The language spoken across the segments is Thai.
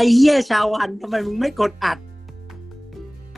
อ้เหี้ยชาววันทำไมมึงไม่กดอัด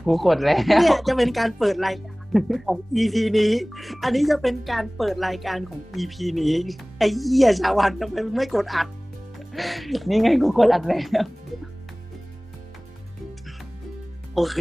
กูกดแล้วเนี่ยจะเป็นการเปิดรายการของ EP นี้ อันนี้จะเป็นการเปิดรายการของ EP นี้ ไอ้เหี้ยชาววันทำไมมึงไม่กดอัด นี่ไงกูกดอัดแล้วโอเค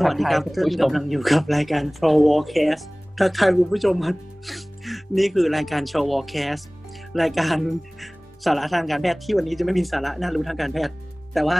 สวัสดีครับท่านกำลังอยู่กับรายการ s h o w w a r c a s t ทักทายคุณผู้ชมครับนี่คือรายการ s h o w w a r c a s t รายการ สาระทางการแพทย์ที่วันนี้จะไม่มีสาระน่ารู้ทางการแพทย์ แต่ว่า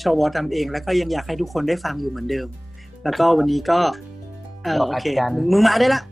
ชวทำเองแล้วก็ยังอยากให้ทุกคนได้ฟังอยู่เหมือนเดิม แล้วก็วันนี้ก็เออโอเคมึงมาได้ละ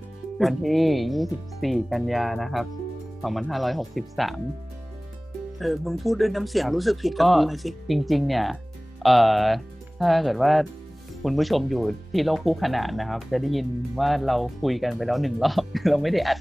วันที่ 24 กันยานะครับ 2563 เออ มึงพูดด้วยน้ำเสียงรู้สึกผิดกับกูหน่อยสิ จริง ๆ เนี่ย เอ่อ ถ้าเกิดว่าคุณผู้ชมอยู่ที่โลกคู่ขนานนะครับ จะได้ยินว่าเราคุยกันไปแล้วหนึ่งรอบ เราไม่ได้อัด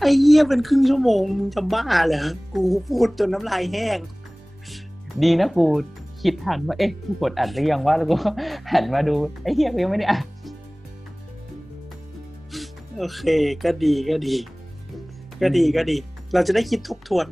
ไอ้เหี้ยเป็นครึ่งชั่วโมงมึงจะบ้าเหรอกูพูดจนน้ำลายแห้ง ดีนะกูคิดทันว่าเอ๊ะกูกดอัดหรือยังว่าแล้วกูหันมาดูไอ้เหี้ยกูยังไม่ได้อัดโอเค ก็ดีก็ดี ก็ดีก็ดี เราจะได้คิดทบทวน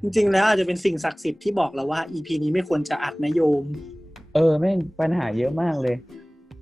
จริง ๆ แล้วอาจจะเป็นสิ่งศักดิ์สิทธิ์ที่บอกเราว่า EP นี้ไม่ควรจะอัดนะโยม เออแม่งปัญหาเยอะมากเลย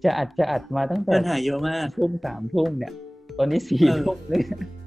จะอัดจะอัดมาตั้งแต่ปัญหาเยอะมากทุ่มสามทุ่มเนี่ย ตอนนี้สี่เออทุ่มเลยเออ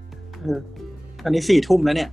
ตอนนี้สี่ทุ่มแล้วเนี่ย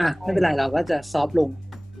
อะไม่เป็นไรเราก็จะซอฟต์ลง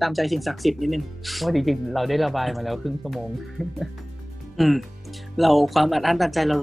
ตามใจสิ่งศักดิ์สิทธิ์นิดนึงเพราะจริงๆ เราได้ระบายมาแล้วครึ่งชั่วโมง อืม เราความอัดอั้นตันใจเรา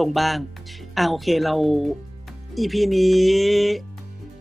ลงบ้าง อ่าโอเคเรา EP นี้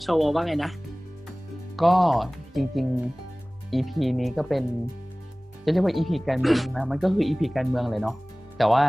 โชว์ว่าไงนะ ก็จริงๆ EP นี้ก็เป็น จะเรียกว่า EP การเมืองนะ มันก็คือ EP การเมืองเลยเนาะแต่ว่า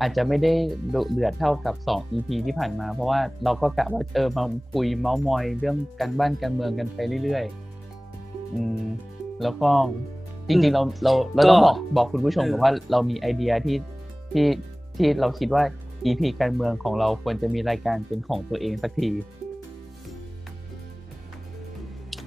อาจจะไม่ได้ดุเดือดเท่ากับ 2 EP ที่ผ่านมา เพราะว่าเราก็กะว่าเออมาคุยเมาส์มอยเรื่องการบ้านการเมืองกันไปเรื่อยๆ อืม แล้วก็จริงๆเราเราเราต้องบอกบอกคุณผู้ชมก่อนว่าเรามีไอเดียที่ที่ที่เราคิดว่า EP การเมืองของเราควรจะมีรายการเป็นของตัวเองสักที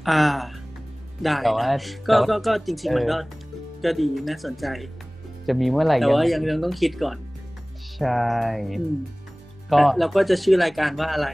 อ่า ได้แต่ว่านะก็แต่ว่าก็ก็จริงๆมันก็ก็ดีน่าสนใจ จะมีเมื่อไหร่แต่ว่ายังยังต้องคิดก่อน ใช่อืมก็เราก็จะชื่อรายการว่าอะไร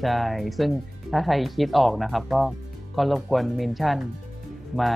ใช่ ซึ่งถ้าใครคิดออกนะครับ ก็ก็รบกวนเมนชั่นมา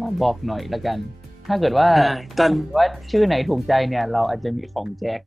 มาบอกหน่อยละกัน ถ้าเกิดว่าใช่ตอนว่าชื่อไหนถูกใจเนี่ย เราอาจจะมีของแจก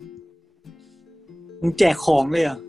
มึงแจกของเลยเหรอะ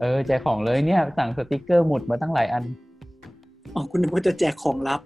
เออ แจกของเลยเนี่ย สั่งสติกเกอร์หมุดมาตั้งหลายอันอ๋อคุณนึกว่าจะแจกของลับ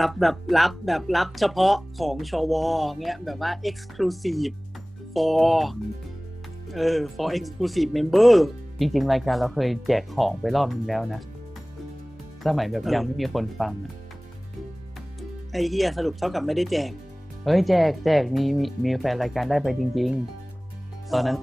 รับแบบรับแบบรับเฉพาะของชวเงี้ยแบบว่า exclusive for เออ for exclusive member จริง ๆ รายการเราเคยแจกของไปรอบนึงแล้วนะ สมัยแบบเออยังไม่มีคนฟังอะไอ้เฮียสรุปเท่ากับไม่ได้แจก เฮ้ย แจกแจกมีมีมีแฟนรายการได้ไปจริง ๆ ตอนนั้น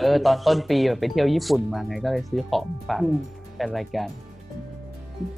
เออ ตอนต้นปีแบบไปเที่ยวญี่ปุ่นมาไงก็เลยซื้อของฝากอืมแฟนรายการ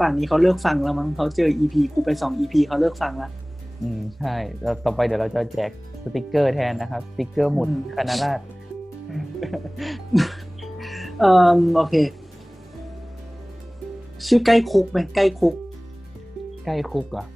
ป่านนี้เขาเลิกฟังแล้วมั้งเขาเจอ EP กูไปสอง EP เขาเลิกฟังแล้วอืมใช่แล้วต่อไปเดี๋ยวเราจะแจกสติกเกอร์แทนนะครับ สติกเกอร์หมุดอืมคณะราษฎรเอ่อโอเค ชื่อใกล้คุกไหมใกล้คุก ใกล้คุกเหรอะ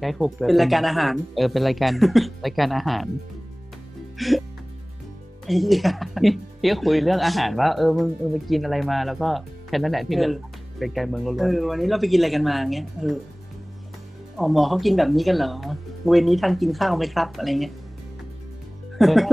ใกล้คุกลยเป็นรายการอาหาร เออเป็นรายการรายการอาหารไอ้เหี้ยที่ที่คุยเรื่องอาหารว่า เออมึงเออไปกินอะไรมา แล้วก็แค่นั้นแหละที่เหลือ เออเป็นการเมืองล้เอวนอวันนี้เราไปกินอะไรกันมาเงี้ยเอออ๋อหมอเขากินแบบนี้กันเหรอ เวรนี้ทานกินข้าวไหมครับ อะไรเงี้ยๆเออ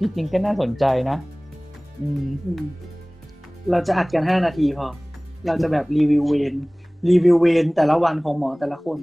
จริงๆก็น่าสนใจนะอืมอืม เราจะอัดกันห้านาทีพอ เราจะแบบรีวิวเวรรีวิวเวรแต่ละวันของหมอแต่ละคน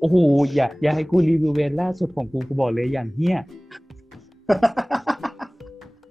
โอ้โหอย่า อย่าให้กูรีวิวเวรล่าสุดของกูกูบอกเลยอย่างเหี้ย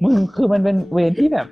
มึงคือมันเป็นเวรที่แบบ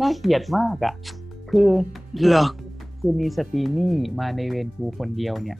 น่าเกลียดมากอะ คือเหรอ คือมี STEMI มาในเวรกูคนเดียวเนี่ย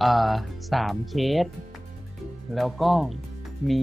อ่าสามเคส แล้วก็มี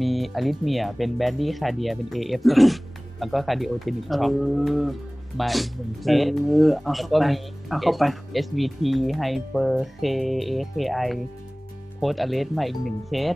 มี arrhythmia เป็น bradycardia เป็น AF แล้วก็ cardiogenic shock มาอีกหนึ่งเคสเอาแล้วเข้าก็ไปมีเอาเข้าไป SVT hyperK AKI post arrest มาอีกหนึ่งเคส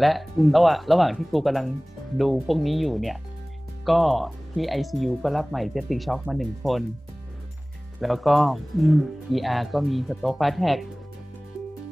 และอืมระหว่างระหว่างที่กูกำลังดูพวกนี้อยู่เนี่ย ก็ที่ ICU ก็รับใหม่ septic shock มาหนึ่งคน แล้วก็อืม ER ก็มี stroke fast track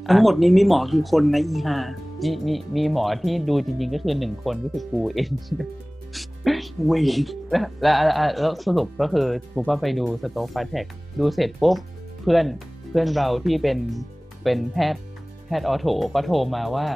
ทั้งหมดนี้มีหมอกี่คนนะอีห่ามีมีมีหมอที่ดูจริง ๆ ก็คือหนึ่งคนก็คือกูเองเว้ยแล้วแล้วแล้วแล้วสรุปก็คือกูก็ไปดู stroke fast track ดูเสร็จปุ๊บเพื่อนเพื่อนเราที่เป็นเป็นแพทย์แพทย์ ortho ก็โทรมาว่า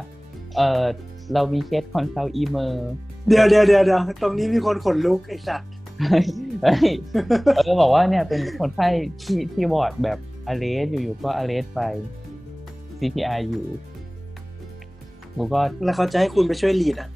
เออเรามีเคส consult emerเดี๋ยวเดี๋ยวเดี๋ยวเดี๋ยวตรงนี้มีคนขนลุกไอ้สัตว์ เฮ้ยเออบอกว่าเนี่ยเป็นคนไข้ที่ที่วอร์ดแบบarrest อยู่ๆก็ arrest ไป CPR อยู่กูก็แล้วเขาจะให้คุณไปช่วย lead อะ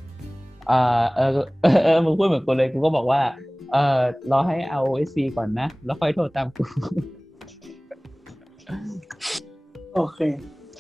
อ่าเออเออเออมึงพูดเหมือนกูเลยกูก็บอกว่า เออรอให้เอา ROSC ก่อนนะ แล้วค่อยโทรตามกูโอเค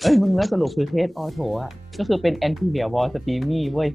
เอ้ยมึงแล้วสรุปคือเคส ortho อะ ก็คือเป็น anterior wall STEMI เว้ย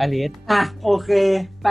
arrest อะ โอเค ไป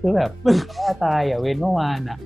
คือแบบว่าตายอะเวนเมื่อวานอะ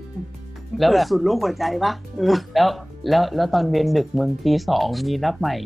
แล้วแบบเปิดสุดลูกหัวใจปะเออแล้วแล้วแล้วตอนเวนดึกมึงตีสองมีรับใหม่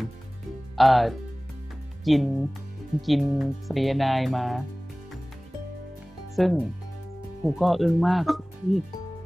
เอ่อกินกินไซยาไนด์มา ซึ่งกูก็อึ้งมากที่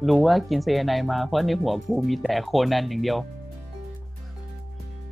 รู้ว่ากินไซยาไนด์มา เพราะในหัวกูมีแต่โคนันอย่างเดียว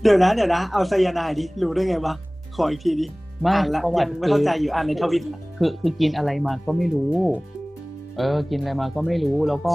เดี๋ยวนะเดี๋ยวนะ เอาไซยาไนด์ดิ รู้ได้ไงวะ ขออีกทีดิ ไม่อ่านละประวัยัติงไม่คืเข้าอใจอยู่อ่านในทวิตคือคือกินอะไรมาก็ไม่รู้ เออ กินอะไรมาก็ไม่รู้ แล้วก็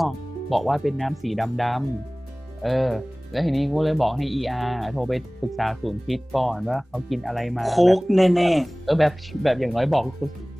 บอกว่าเป็นน้ำสีดำๆเออ แล้วทีนี้กูเลยบอกให้ ER โทรไปปรึกษาศูนย์พิษก่อนว่าเขากินอะไรมาโคกแน่เออแบบแบบอย่างน้อยบอก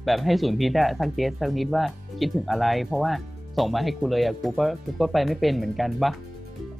แบบให้ศูนย์พิษอะสักเกสสักนิดว่าคิดถึงอะไร เพราะว่าส่งมาให้กูเลยอะกูก็กูก็ไปไม่เป็นเหมือนกันปะ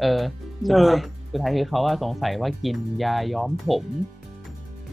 เออๆสุดเออท้ายสุดท้ายคือเขาว่าสงสัยว่ากินยาย้อมผม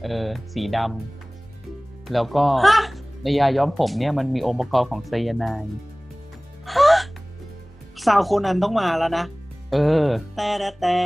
เออสีดำ แล้วก็ในยาย้อมผมเนี่ยมันมีองค์ประกอบของไซยาไนด์ซาวโคนันต้องมาแล้วนะ เออ แต่แต่แต่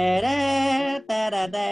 แต่แต่แต่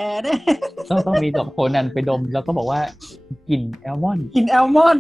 ต้องต้องมีดอกโคนันไปดม แล้วก็บอกว่ากลิ่นแอลมอนกลิ่นแอลมอน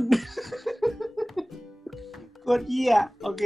โคตรเหี้ยโอเค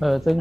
เออ ซึ่ง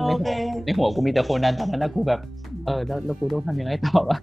ในหัวกูมีแต่โคนันตอนนั้นนะกูแบบ เออ แล้วกูต้องทำยังไงต่อวะ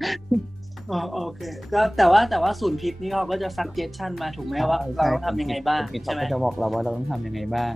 อ๋อโอเค ก็แต่ว่าแต่ว่าศูนย์พิษนี่เขาก็จะ suggestion มาถูกไหมว่าเราต้องทำยังไงบ้างใช่ใช่ไหมเขาจะบอกเราว่าเราต้องทำยังไงบ้าง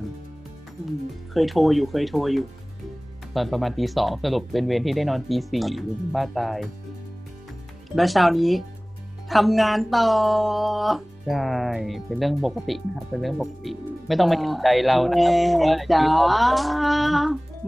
อืมเคยโทรอยู่เคยโทรอยู่ ตอนประมาณตีสองสรุปเป็นเวรที่ได้นอนตีสี่บ้าตาย แล้วเช้านี้ทำงานต่อใช่เป็นเรื่องปกตินะครับเป็นเรื่องปกติ ไม่ต้องมาเห็นใจเรานะแม่ครับว่าจ๋า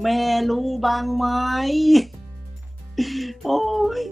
แม่รู้บ้างไหมโอ้ย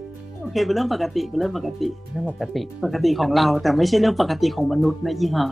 โอเคเป็นเรื่องปกติเป็นเรื่องปกติ เรื่องปกติ ปกติของเรา แต่ไม่ใช่เรื่องปกติของมนุษย์นะยี่ห้า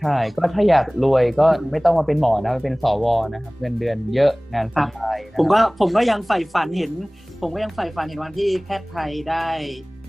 ใช่ ก็ถ้าอยากรวยก็ไม่ต้องมาเป็นหมอนะมาเป็นสวนะครับ เงินเดือนเยอะงานสบายนะผมก็ผมก็ยังใฝ่ฝันเห็น ผมก็ยังใฝ่ฝันเห็นวันที่แพทย์ไทยได้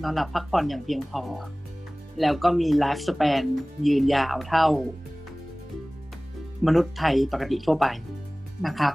นอนหลับพักผ่อนอย่างเพียงพอ แล้วก็มีไลฟ์สเปนยืนยาวเท่า มนุษย์ไทยปกติทั่วไปนะครับ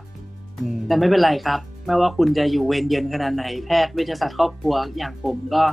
อืมแต่ไม่เป็นไรครับ ไม่ว่าคุณจะอยู่เวรเย็นขนาดไหนแพทย์เวชศาสตร์ครอบครัวอย่างผมก็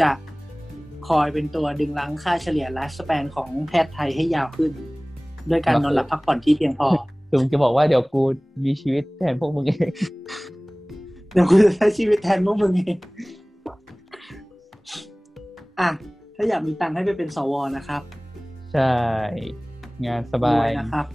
จะคอยเป็นตัวดึงลังค่าเฉลี่ยไลฟ์สเปนของแพทย์ไทยให้ยาวขึ้น ด้วยการนอนหลับพักผ่อนที่เพียงพอคือมึงจะบอกว่าเดี๋ยวกูมีชีวิตแทนพวกมึงเองเดี๋ยวกูจะใช้ชีวิตแทนพวกมึงเองอะถ้าอยากมีตังค์ให้ไปเป็นสวนะครับ ใช่ งานสบารวยยนะครับ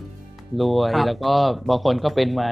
รวยครับแล้วก็บางคนก็เป็นมา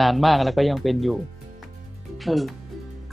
นานมากแล้วก็ยังเป็นอยู่เออ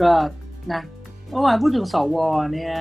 ก็นะเมื่อวานพูดถึงสวเนี่ย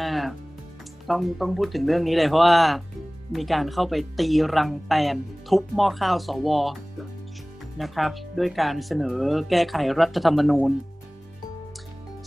ต้องต้องพูดถึงเรื่องนี้เลยเพราะว่ามีการเข้าไปตีรังแตนทุบหม้อข้าวสวนะครับ ด้วยการเสนอแก้ไขรัฐธรรมนูญ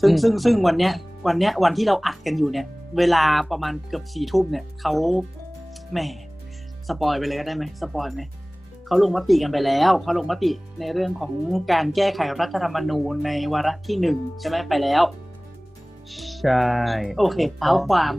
ซึ่งอืมซึ่งซึ่งวันเนี้ย วันเนี้ยวันที่เราอัดกันอยู่เนี่ย เวลาประมาณเกือบสี่ทุ่มเนี่ยเขาแหมสปอยไปเลยก็ได้ไหมสปอยไหม เขาลงมติกันไปแล้วเขาลงมติในเรื่องของการแก้ไขรัฐธรรมนูญในวาระที่หนึ่งใช่ไหมไปแล้ว ใช่ โอเคเท้าความ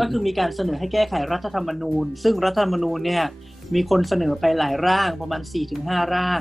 ก็คือมีการเสนอให้แก้ไขรัฐธรรมนูญ ซึ่งรัฐธรรมนูญเนี่ย มีคนเสนอไปหลายร่างประมาณ4-5ร่าง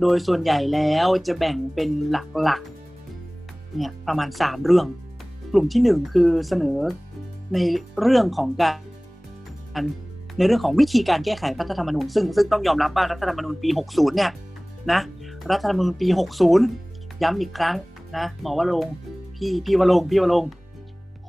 โดยส่วนใหญ่แล้วจะแบ่งเป็นหลักๆเนี่ยประมาณ3เรื่อง กลุ่มที่1คือเสนอในเรื่องของการ ในเรื่องของวิธีการแก้ไขรัฐธรรมนูญซึ่งซึ่งต้องยอมรับว่ารัฐธรรมนูญปี 60 เนี่ยนะรัฐธรรมนูญปี 60 ย้ำอีกครั้งนะหมอวรงค์พี่พี่วรงค์พี่วรงค์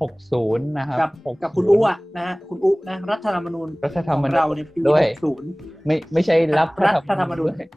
หกศูนย์นะครับกับ60กับคุณอุอะนะฮะคุณอุนะรัฐธรรมนูญรัฐธรรมของนูญเราในปีด้วย60 ไม่ไม่ใช่รับรัฐธรรมนูญด้วย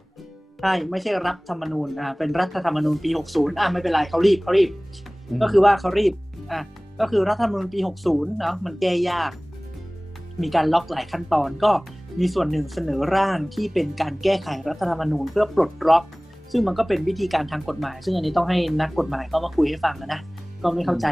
ใช่ไม่ใช่รัฐธรรมนูญอ่าเป็นรัฐธรรมนูญปี 60 อ่าไม่เป็นไรเขารีบเขารีบมก็คือว่าเขารีบอะก็คือรัฐธรรมนูญปี 60 เนาะมันแก้ยาก มีการล็อกหลายขั้นตอนก็มีส่วนหนึ่งเสนอร่างที่เป็นการแก้ไขรัฐธรรมนูญเพื่อปลดล็อก ซึ่งมันก็เป็นวิธีการทางกฎหมาย ซึ่งอันนี้ต้องให้นักกฎหมายเข้ามาคุยให้ฟังนะนะก็ไม่เข้าใจ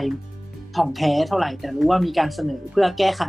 ถ่องแท้เท่าไหร่ แต่รู้ว่ามีการเสนอเพื่อแก้ไข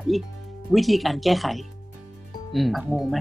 วิธีการแก้ไขอืมอะงงไหม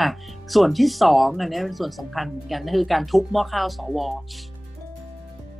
อะส่วนที่สองอันนี้เป็นส่วนสำคัญเหมือนกันนั่นคือการทุบหม้อข้าวสว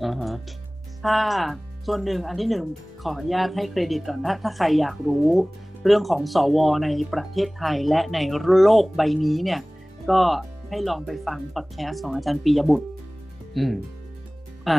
อ่าฮะถ้าส่วนหนึ่งอันที่หนึ่งขออนุญาตให้เครดิตก่อนถ้าถ้าใครอยากรู้ เรื่องของสวในประเทศไทยและในโลกใบนี้เนี่ย ก็ให้ลองไปฟังพอดแคสต์ของอาจารย์ปิยบุตร อืม อ่า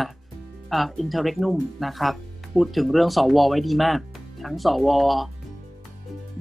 อ่า Interregnumนะครับ พูดถึงเรื่องสวไว้ดีมาก ทั้งสว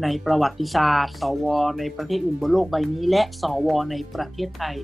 ในประวัติศาสตร์ สว ในประเทศอื่นบนโลกใบนี้ และสว ในประเทศไทย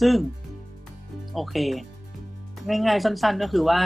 ซึ่ง โอเค ง่ายๆ สั้น ๆ ก็คือว่า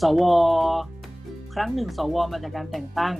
สว ครั้งหนึ่ง สว มาจากการแต่งตั้ง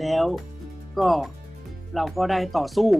แล้วก็เราก็ได้ต่อสู้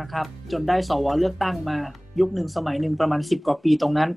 นะครับ จนได้สวเลือกตั้งมายุคหนึ่งสมัยหนึ่งประมาณ10กว่าปีตรงนั้น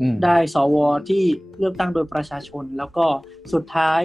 อืมได้สวที่เลือกตั้งโดยประชาชน แล้วก็สุดท้าย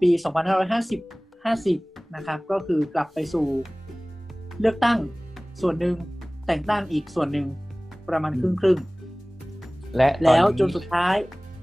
ปี 2550 50นะครับ ก็คือกลับไปสู่เลือกตั้งส่วนหนึ่งแต่งตั้งอีกส่วนหนึ่งประมาณครึ่งครึ่งและๆตอนแล้วนี้จนสุดท้าย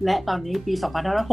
และตอนนี้ปี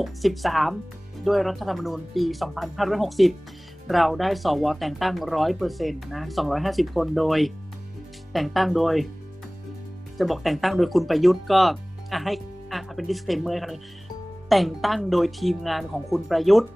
2563 ด้วยรัฐธรรมนูญปี 2560 เราได้สวแต่งตั้ง 100%นะ 250 คนโดย แต่งตั้งโดย จะบอกแต่งตั้งโดยคุณประยุทธ์ก็อะให้อะเป็น disclaimer ครับแต่งตั้งโดยทีมงานของคุณประยุทธ์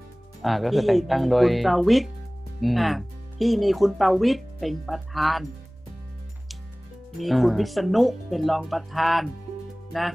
อ่าก็คือที่แต่งตั้งมีโดยคุณประวิทย์อืมอะที่มีคุณประวิทย์เป็นประธาน มีคุณอ่าวิษณุเป็นรองประธานนะ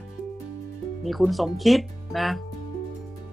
มีคุณสมคิดนะ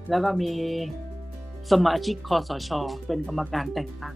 แล้วก็มีสมาชิกคอสช เป็นกรรมการแต่งตั้ง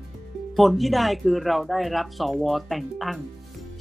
ผลที่ได้คือเราได้รับสวแต่งตั้ง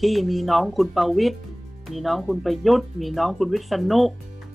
ที่มีน้องคุณประวิทย์มีน้องคุณประยุทธ์ มีน้องคุณวิษณุ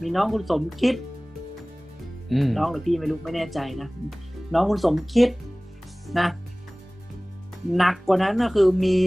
มีน้องคุณสมคิดอืมน้องหรือพี่ไม่รู้ไม่แน่ใจนะ น้องคุณสมคิดนะ หนักกว่านั้นก็คือมี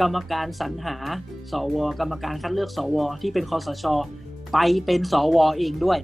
กรรมการสรรหา สว กรรมการคัดเลือกสว ที่เป็นคอสช ไปเป็นสวเองด้วย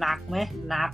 หนักไหมหนัก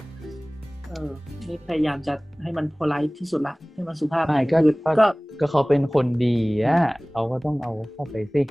เออนี่พยายามจะให้มันโพลไลท์ที่สุดละให้มันสุภาพไม่ก็คือก็ก็ก็เขาเป็นคนดีอะเขาก็ต้องเอาเข้าไปสิ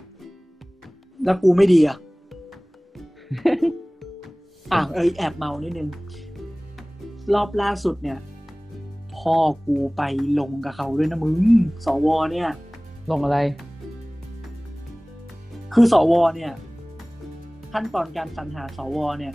แล้วกูไม่ดีอะอะเอยแอบเมานิดนึง รอบล่าสุดเนี่ย พ่อกูไปลงกับเขาด้วยนะมึงสวเนี่ย ลงอะไร คือสวเนี่ย ขั้นตอนการสรรหาสวเนี่ย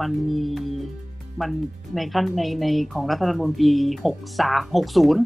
มันมีมันในขั้นในในของรัฐธรรมนูญปีหกสาหกศูนย์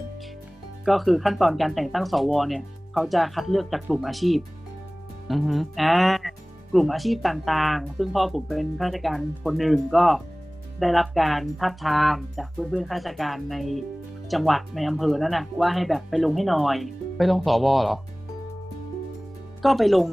ก็คือขั้นตอนการแต่งตั้งสวเนี่ย เขาจะคัดเลือกจากกลุ่มอาชีพอือฮึอ่ากลุ่มอาชีพต่างๆ ซึ่งพ่อผมเป็นข้าราชการคนหนึ่งก็ได้รับการทับทามจากเพื่อนๆข้าราชการในจังหวัดในอำเภอนั้นนะว่าให้แบบไปลงให้หน่อย ไปลงสวเหรอ ก็ไปลง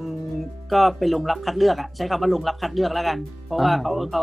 ก็ไปลงรับคัดเลือกอะใช้คำว่าลงรับคัดเลือกแล้วกัน เพราะว่าอ่าเขาเขา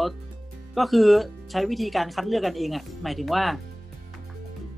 ก็คือใช้วิธีการคัดเลือกกันเองอะหมายถึงว่า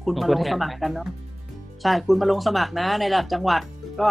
คุณมาลงสมัครกันเนาะใช่คุณมาลงสมัครนะ ในระดับจังหวัดก็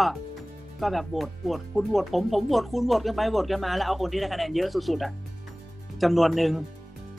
ก็แบบโหวตโหวตคุณโหวตผมผมโหวตคุณโหวตกันไปโหวตกันมาแล้วเอาคนที่ได้คะแนนเยอะสุดๆอะจำนวนหนึ่ง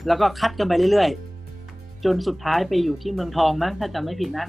แล้วก็คัดกันไปเรื่อยๆจนสุดท้ายไปอยู่ที่เมืองทองมั้งถ้าจำไม่ผิดนะ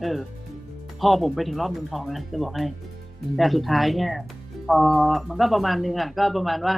เออพ่อผมไปถึงรอบเมืองทองนะจะบอกให้ แต่สุดท้ายเนี่ย พอมันก็ประมาณนึงอะก็ประมาณว่า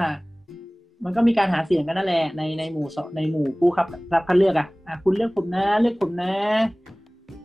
มันก็มีการหาเสียงกันนั่นแหละในในหมู่สในหมู่ผู้ขับรับคัดเลือกอะอะคุณเลือกผมนะเลือกผมนะ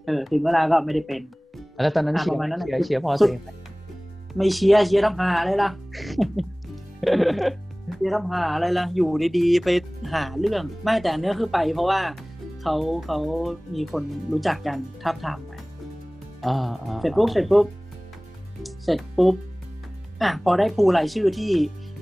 เออถึงเวลาก็ไม่ได้เป็นแล้วตอนนั้นอะเชียประมาณร์นั้นน่ะเชียร์เชียร์พ่อสุตัวดเองไหมไม่เชียร์เชียร์ทำหาอะไรล่ะเชียร์ทำหาอะไรล่ะอยู่ดีๆไปหาเรื่องไม่แต่อันเนี้ยคือไป เพราะว่าเขาเขามีคนรู้จักกันทับทามไปอ่าอ่าเสร็จปุ๊บเสร็จปุ๊บเสร็จปุ๊บ อะพอได้พูรายชื่อที่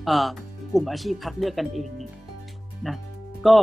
เอ่อกลุ่มอาชีพคัดเลือกกันเองเนี่ยนะก็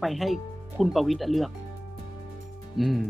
ไปให้คุณประวิตรเลือก อืม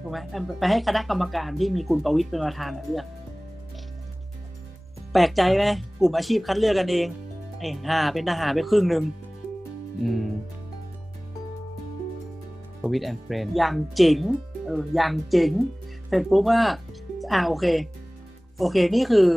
ถูกไหมอะไปให้คณะกรรมการที่มีคุณประวิตรเป็นประธานเลือก แปลกใจไหมกลุ่มอาชีพคัดเลือกกันเองไอ้ห่าเป็นทหารไปครึ่งหนึ่งอืมโควิด and friendsอย่างเจ๋งเอออย่างเจ๋งเสร็จปุ๊บว่าอ่าโอเค โอเคนี่คือ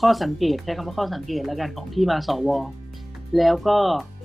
ข้อสังเกตใช้คำว่าข้อสังเกตแล้วกันของที่มาสวแล้วก็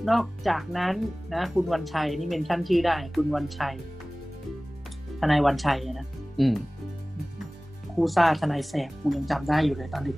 นอกจากนั้นนะ คุณวันชัยนี่ mention ชื่อได้ คุณวันชัย ทนายวันชัยนะอืมคู่ซ่าทนายแสบกูยังจำได้อยู่เลยตอนเด็ก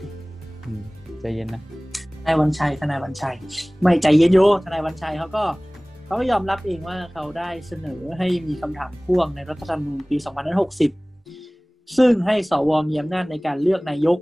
อืมใจเย็นนะๆทนายวันชัย ทนายวันชัย ไม่ใจเย็นโยทนายวันชัยเขาก็เขาก็ยอมรับเองว่าเขาได้เสนอให้มีคำถามพ่วงในรัฐธรรมนูญปี 2560 ซึ่งให้สวมีอำนาจในการเลือกนายก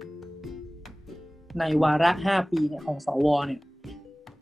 ในวาระ5ปีเนี่ยของสวเนี่ย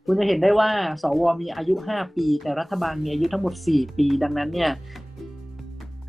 คุณจะเห็นได้ว่า สวมีอายุ5ปี แต่รัฐบาลมีอายุทั้งหมด4ปี ดังนั้นเนี่ย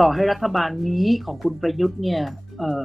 ต่อให้รัฐบาลนี้ของคุณประยุทธ์เนี่ยเอ่อ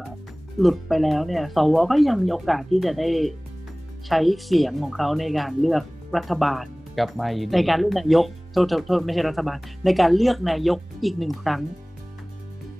หลุดไปแล้วเนี่ย สวก็ยังมีโอกาสที่จะได้ใช้เสียงของเขาในการเลือกรัฐบาลกลับมาอยู่ดีในการเลือกนายกโทษโทษโทษไม่ใช่รัฐบาล ในการเลือกนายกอีกหนึ่งครั้ง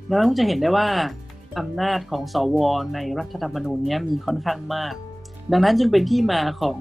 ดังนั้นคุณจะเห็นได้ว่า อำนาจของสวในรัฐธรรมนูญเนี้ยมีค่อนข้างมาก ดังนั้นจึงเป็นที่มาของ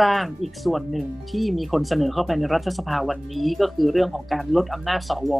ร่างอีกส่วนหนึ่งที่มีคนเสนอเข้าไปในรัฐสภาวันนี้ก็คือเรื่องของการลดอำนาจสว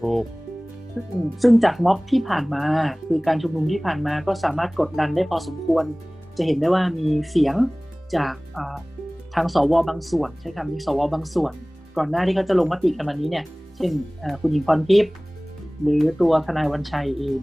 ถูกซึ่งซึ่งจากม็อบที่ผ่านมาคือการชุมนุมที่ผ่านมาก็สามารถกดดันได้พอสมควร จะเห็นได้ว่ามีเสียงจากอ่าทางสวบางส่วน ใช้คำนี้สวบางส่วน ก่อนหน้าที่เขาจะลงมติกันวันนี้เนี่ย เช่นอ่าคุณหญิงพรทิพย์ หรือตัวทนายวันชัยเอง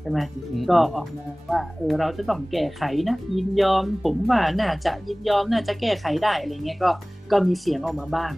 ใช่ไหมอืมก็ออกมาว่าเออเราจะต้องแก้ไขนะยินยอม ผมว่าน่าจะยินยอมน่าจะแก้ไขได้อะไรเงี้ยก็ก็มีเสียงออกมาบ้าง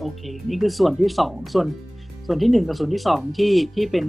โอเค นี่คือส่วนที่สองส่วนส่วนที่หนึ่งกับส่วนที่สองที่ที่เป็น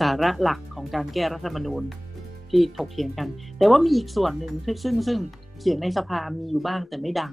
สาระหลักของการแก้รัฐธรรมนูญที่ถกเถียงกัน แต่ว่ามีอีกส่วนหนึ่งซึ่งซึ่งซึ่งเสียงในสภามีอยู่บ้างแต่ไม่ดัง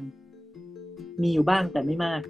มีอยู่บ้างแต่ไม่มาก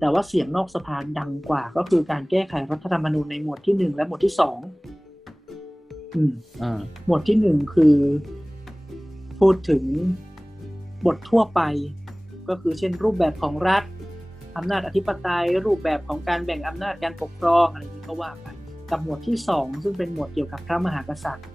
แต่ว่าเสียงนอกสภาดังกว่า ก็คือการแก้ไขรัฐธรรมนูญในหมวดที่หนึ่งและหมวดที่สองอืมอ่าหมวดที่หนึ่งคือ พูดถึงบททั่วไป ก็คือเช่นรูปแบบของรัฐอำนาจอธิปไตย รูปแบบของการแบ่งอำนาจการปกครองอะไรนี้ก็ว่าไปกับหมวดที่สองซึ่งเป็นหมวดเกี่ยวกับพระมหากษัตริย์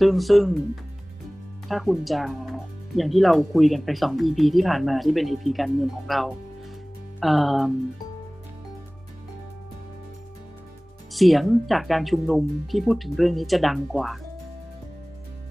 ซึ่งซึ่งถ้าคุณจะอย่างที่เราคุยกันไปสอง EP ที่ผ่านมาที่เป็น EP การเมืองของเรา เอิ่มเสียงจากการชุมนุมที่พูดถึงเรื่องนี้จะดังกว่า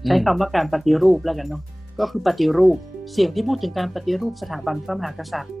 ใช้คำว่าการปฏิรูปแล้วกันเนาะก็คือปฏิรูป เสียงที่พูดถึงการปฏิรูปสถาบันพระมหากษัตริย์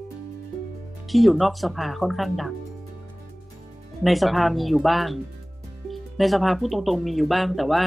ที่อยู่นอกสภาค่อนข้างดัง ในสภามีอยู่บ้าง ในสภาพูดตรงๆมีอยู่บ้าง แต่ว่า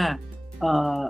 เอ่อ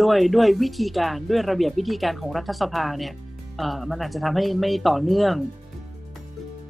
ด้วยด้วยวิธีการด้วยระเบียบวิธีการของรัฐสภาเนี่ยเอ่อมันอาจจะทำให้ไม่ต่อเนื่อง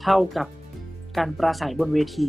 เท่ากับการปราศัยบนเวที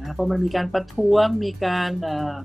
นะเพราะมันมีการประท้วงมีการเอ่อ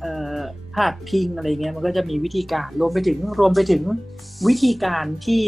เอ่อพาดพิงอะไรเงี้ยมันก็จะมีวิธีการรวมไปถึงรวมไปถึงวิธีการที่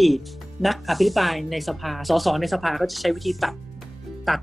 นักอภิปรายในสภาสสในสภาก็จะใช้วิธีตัดตัด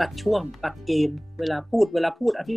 ตัดช่วงตัดเกม เวลาพูดเวลาพูดอภิ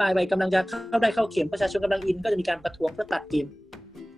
ปรายไปกำลังจะเข้าได้เข้าเข็มประชาชนกำลังอิน ก็จะมีการประท้วงเพื่อตัดเกม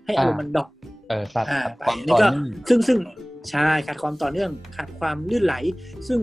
ให้อารมณ์มันดรอกเออตัดอ่าตัดไปความนี่ต่อก็เนื่องซึ่งซึ่ง ใช่ขาดความต่อเนื่องขาดความลื่นไหล ซึ่ง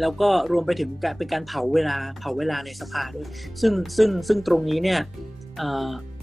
แล้วก็รวมไปถึงเป็นการเผาเวลาเผาเวลาในสภาด้วย ซึ่งซึ่งซึ่งตรงนี้เนี่ย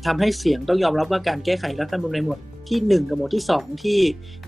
ทำให้เสียงต้องยอมรับว่าการแก้ไขรัฐธรรมนูญในหมวดที่หนึ่งกับหมวดที่สองที่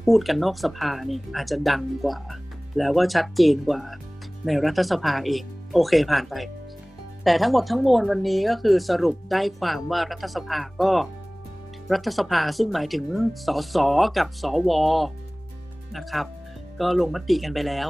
พูดกันนอกสภาเนี่ยอาจจะดังกว่า แล้วก็ชัดเจนกว่าในรัฐสภาเอง โอเคผ่านไป แต่ทั้งหมดทั้งมวลวันนี้ก็คือสรุปได้ความว่ารัฐสภาก็ รัฐสภาซึ่งหมายถึงสสกับสวนะครับ ก็ลงมติกันไปแล้ว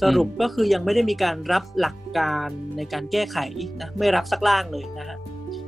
สรุปก็คือยังไม่ได้มีการรับหลักการในการแก้ไขนะไม่รับสักล่างเลยนะฮะ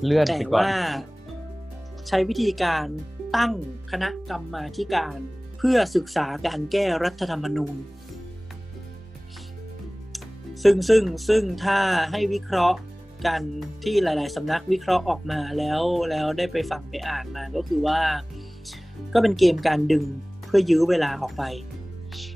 เลื่อนแต่ไปก่อนว่าใช้วิธีการตั้งคณะกรรมาธิการเพื่อศึกษาการแก้รัฐธรรมนูญ ซึ่งซึ่งซึ่งถ้าให้วิเคราะห์ กันที่หลาย ๆสำนักวิเคราะห์ออกมาแล้วแล้วได้ไปฟังไปอ่านมาก็คือว่า ก็เป็นเกมการดึงเพื่อยื้อเวลาออกไป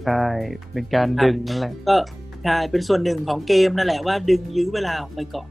ใช่เป็นการดึงนั่นแหละก็ใช่เป็นส่วนหนึ่งของเกมนั่นแหละว่าดึงยื้อเวลาออกไปก่อน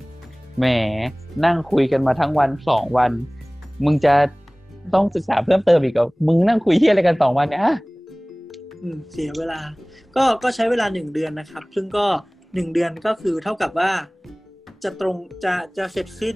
แหมนั่งคุยกันมาทั้งวันสองวัน มึงจะต้องศึกษาเพิ่มเติมอีกเหรอมึงนั่งคุยที่อะไรกันสองวันเนี่ยอะอืมเสียเวลา ก็ก็ใช้เวลาหนึ่งเดือนนะครับ ซึ่งก็หนึ่งเดือนก็คือเท่ากับว่า จะตรงจะจะเสร็จสิ้น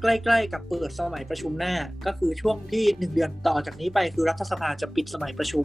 ใกล้ ๆ กับเปิดสมัยประชุมหน้า ก็คือช่วงที่หนึ่งเดือนต่อจากนี้ไปคือรัฐสภาจะปิดสมัยประชุม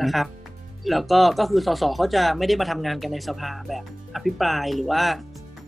นะครับ แล้วก็ก็คือสสเขาจะไม่ได้มาทำงานกันในสภาแบบอภิปรายหรือว่า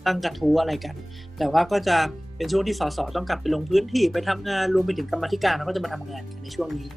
ตั้งกระทู้อะไรกัน แต่ว่าก็จะเป็นช่วงที่สสต้องกลับไปลงพื้นที่ไปทำงานรวมไปถึงกรรมาธิการเขาก็จะมาทำงานกันในช่วงนี้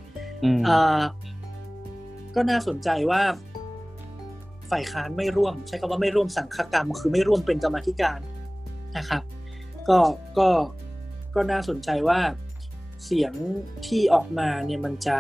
อืมเอ่อก็น่าสนใจว่าฝ่ายค้านไม่ร่วม ใช้คำว่าไม่ร่วมสังฆกรรม คือไม่ร่วมเป็นกรรมาธิการ นะครับ ก็ก็ก็น่าสนใจว่าเสียงที่ออกมาเนี่ยมันจะ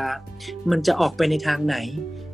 มันจะออกไปในทางไหน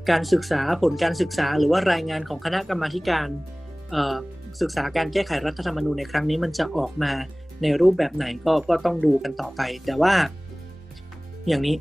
การศึกษาผลการศึกษาหรือว่ารายงานของคณะกรรมาการศึกษาการแก้ไขรัฐธรรมนูญในครั้งนี้มันจะออกมาในรูปแบบไหนก็ก็ต้องดูกันต่อไป แต่ว่าอย่างนี้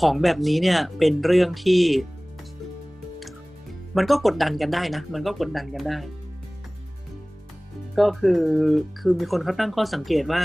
ของแบบนี้เนี่ยเป็นเรื่องที่ มันก็กดดันกันได้นะ มันก็กดดันกันได้ ก็คือคือมีคนเขาตั้งข้อสังเกตว่า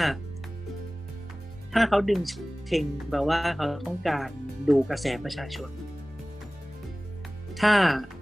ถ้าเขาดึงเทงแปลว่าเขาต้องการดูกระแสประชาชน ถ้า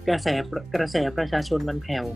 กระแสกระแสประชาชนมันแผ่ว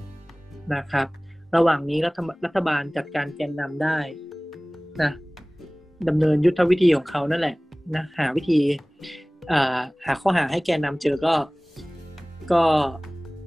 นะครับ ระหว่างนี้รัฐรัฐบาลจัดการแกนนำได้นะดำเนินยุทธวิธีของเขานั่นแหละนะหาวิธีหาข้อหาให้แกนนำเจอก็ก็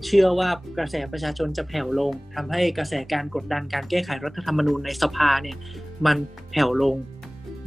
เชื่อว่ากระแสประชาชนจะแผ่วลงทำให้กระแสการกดดันการแก้ไขรัฐธรรมนูญในสภาเนี่ยมันแผ่วลง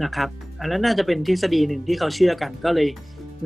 นะครับ อันนั้นน่าจะเป็นทฤษฎีหนึ่งที่เขาเชื่อกันก็เลย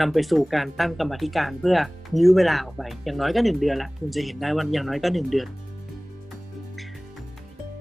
นำไปสู่การตั้งกรรมาธิการเพื่อยื้อเวลาออกไป อย่างน้อยก็หนึ่งเดือนละคุณจะเห็นได้ว่าอย่างน้อยก็หนึ่งเดือน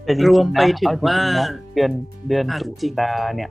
แต่จงๆนะรวมไปถึงเอจริๆว่านะเดือนเดือนอะตุจริงลาเนี่ย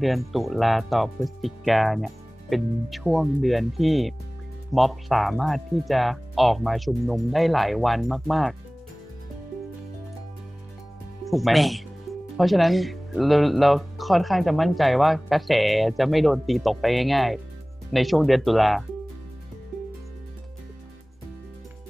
เดือนตุลาต่อพฤศจิกาเนี่ย เป็นช่วงเดือนที่ ม็อบสามารถที่จะออกมาชุมนุมได้หลายวันมาก ๆ ถูกไหมแหม่เพราะฉะนั้นเราเราค่อนข้างจะมั่นใจว่ากระแสจะไม่โดนตีตกไปง่าย ๆ ในช่วงเดือนตุลา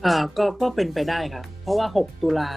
อ่าก็ก็เป็นไปได้ครับ เพราะว่า 6 ตุลา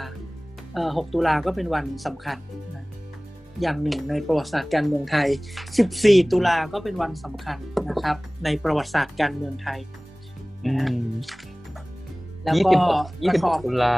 เอ่อ6ตุลาก็เป็นวันสำคัญนะอย่างหนึ่งในประวัติศาสตร์การเมืองไทย 14 ตุลาก็เป็นวันสำคัญนะครับ ในประวัติศาสตร์การเมืองไทยอืม แล้วยี่ก็สิบหกยี่ปสิบระกหอบกตุลา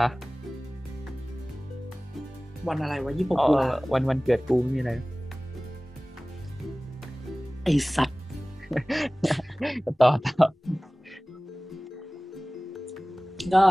วันอะไรวะเอ26ตุลาอวันวันเกิดกูนี่อะไร ไอสัตว์ ต่อต่อก็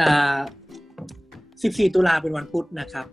อ่า14ตุลาเป็นวันพุธนะครับ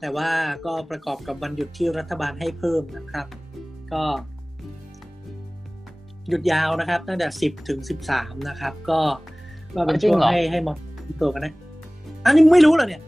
แต่ว่าก็ประกอบกับวันหยุดที่รัฐบาลให้เพิ่มนะครับ ก็ หยุดยาวนะครับตั้งแต่10ถึง13นะครับ ก็ก็เป็นช่วงให้ให้มอบตัวกันนะอันนี้ไม่รู้เหรอเนี่ย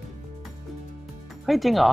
เฮ้ยจริงเหรอ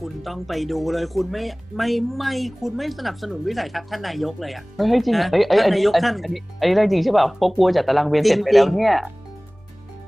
คุณต้องไปดูเลยคุณไม่ไม่ไม่คุณไม่สนับสนุนวิสัยทัศน์ท่านนายกเลยอะเฮ้ยเฮ้ยจริงเหรอนะเอ้ยเอ้ยอันท่านนี้นายกอันท่านอันนี้อันนี้เรื่องจริงใช่ป่ะพวกกูจัดตารางเวรเสร็จไปแล้วเนี่ย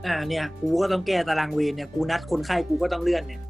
อ่าเนี่ย กูก็ต้องแก้ตารางเวรเนี่ยกูนัดคนไข้กูก็ต้องเลื่อนเนี่ย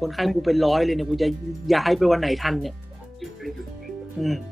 คนไข้กูเป็นร้อยเลยเนี่ยกูจะย้ายไปวันไหนทันเนี่ยอืม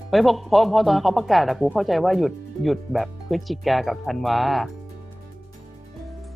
เฮ้ยเพราะเพราะเพราะตอนนนเขาประกาศอะกูเข้าใจว่าหยุดหยุดแบบพฤศจิกากับธันวา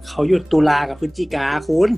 เขาหยุดตุลากับพฤศจิกาคุณ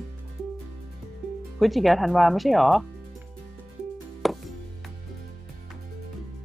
พฤศจิกาธันวาไม่ใช่หรอ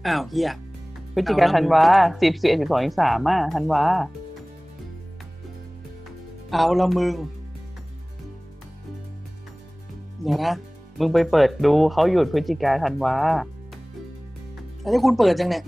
อ้าวเฮียพฤศจิกาเอาละธันวาสิบสิบเอ็ดสิบสองสิบสามอะธันวาเอาละมึงเดี๋ยวนะ มึงไปเปิดดูเขาหยุดพฤศจิกาธันวา อันนี้คุณเปิดจังเนี่ย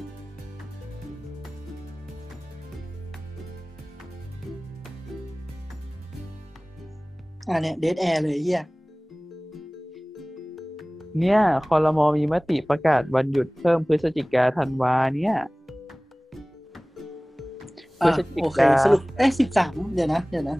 อ่าเนี่ยเดทแอร์เลยเฮียเนี่ยคอรมอมีมติประกาศวันหยุดเพิ่มพฤศจิกาธันวาเนี่ยพฤอะศจิกาโอเคสรุปเอ๊ะสิบสามเดี๋ยวนะ เดี๋ยวนะ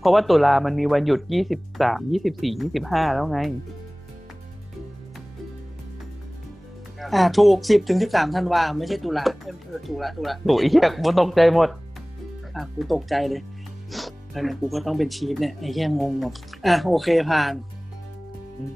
เพราะว่าตุลามันมีวันหยุดยี่สิบสามยี่สิบสี่ยี่สิบห้าแล้วไง อ่าถูกสิบถึงสิบสามธันวาไม่ใช่ตุลาเอ้ยเออถูกละถูกละโอ้ยเหี้ยกูตกใจหมด อะกูตกใจเลยแล้วเนี่ยกูก็ต้องเป็นชีฟเนี่ยไอ้เหี้ยงงหมดอะโอเคผ่านอืม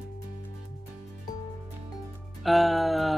เอ่อ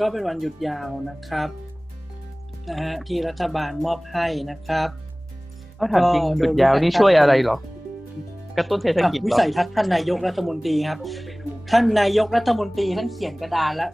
ก็เป็นวันหยุดยาวนะครับนะฮะที่รัฐบาลมอบให้นะครับเอาถามจริงก็หยุดยาวโดยนี่ช่วยอะไรเหรอกระตุ้นเศรษฐอะกิจวิเหรอสัยทัศน์ท่านนายกรัฐมนตรีครับ ท่านนายกรัฐมนตรีท่านเขียนกระดานแล้ว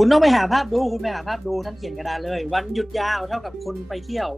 คุณต้องไปหาภาพดู คุณไปหาภาพดูท่านเขียนกระดานเลย วันหยุดยาวเท่ากับคนไปเที่ยว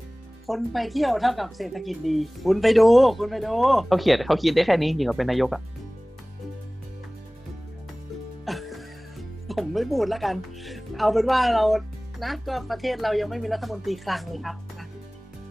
คนไปเที่ยวเท่ากับเศรษฐกิจดี คุณไปดู คุณไปดูเขาเขียนเขาคิดได้แค่นี้จริงๆเหรอเป็นนายกอะผมไม่พูดแล้วกัน เอาเป็นว่าเรานะก็ประเทศเรายังไม่มีรัฐมนตรีคลังเลยครับนะ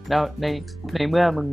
แล้วในในเมื่อมึง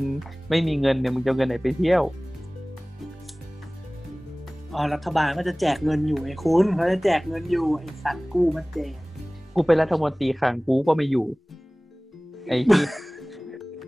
ไม่มีเงินเนี่ยมึงจะเอาเงินไหนไปเที่ยว อ๋อรัฐบาลก็จะแจกเงินอยู่ไอ้คุณเขาจะแจกเงินอยู่ไอ้สัตว์กู้มาแจกกูเป็นรัฐมนตรีคลังกูก็ไม่อยู่ ไอ้ที่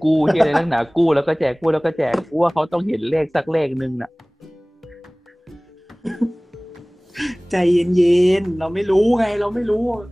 กู้ที่อะไรนักหนากู้แล้วก็แจกกู้แล้วก็แจกกูว่าเขาต้องเห็นเลขสักเลขหนึ่งน่ะ ใจเย็นๆเราไม่รู้ไง เราไม่รู้อะ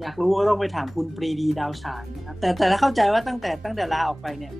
อยากรู้ก็ต้องไปถามคุณปรีดีดาวฉายนะครับแต่แต่ถ้าเข้าใจว่าตั้งแต่ตั้งแต่ลาออกไปเนี่ย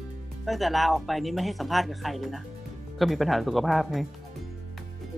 ตั้งแต่ลาออกไปนี่ไม่ให้สัมภาษณ์กับใครเลยนะก็มีปัญหาสุขภาพไงเออ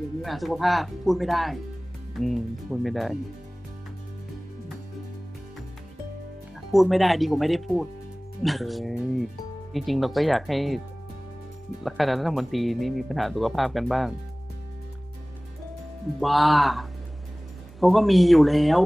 มีปัญหาสุขภาพพูดไม่ได้ อืมพูดไม่ได้ พูดไม่ได้ดีกว่าไม่ได้พูดเอ้ยจริง ๆ เราก็อยากให้คณะรัฐมนตรีนี่มีปัญหาสุขภาพกันบ้าง บ้าเขาก็มีอยู่แล้ว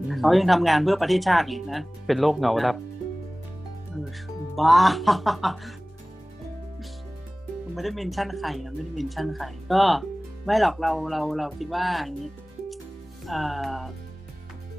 อืมเขายังทำงานเพื่อประเทศชาติอีกนะ เป็นโรคเหงารับเออบ้า ไม่ได้เมนชั่นใครนะไม่ได้เมนชั่นใคร ก็ไม่หรอกเราเราเราคิดว่าอย่างนี้อ่า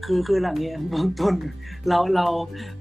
คือคือหลังนี้เบื้องต้นเราเรา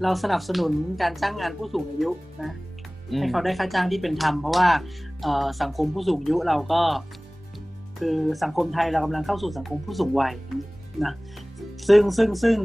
เราสนับสนุนการจ้างงานผู้สูงอายุนะอืมให้เขาได้ค่าจ้างที่เป็นธรรมเพราะว่าเอ่อสังคมผู้สูงอายุเราก็ คือสังคมไทยเรากำลังเข้าสู่สังคมผู้สูงวัยนะซึ่งซึ่งซึ่ง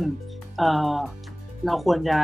เอ่อเราควรจะ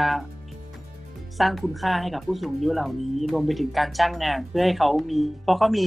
สร้างคุณค่าให้กับผู้สูงอายุเหล่านี้ รวมไปถึงการจ้างงานเพื่อให้เขามี เพราะเขามี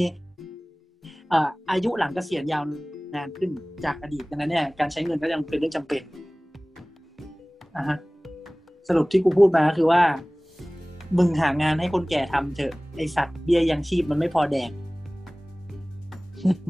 เอ่ออายุหลังเกษียณยาวนานขึ้นจากอดีตดังนั้นเนี่ยการใช้เงินก็ยังเป็นเรื่องจำเป็นอะฮะสรุปที่กูพูดมาก็คือว่า มึงหางานให้คนแก่ทำเถอะไอสัตว์เบี้ยยังชีพมันไม่พอแดก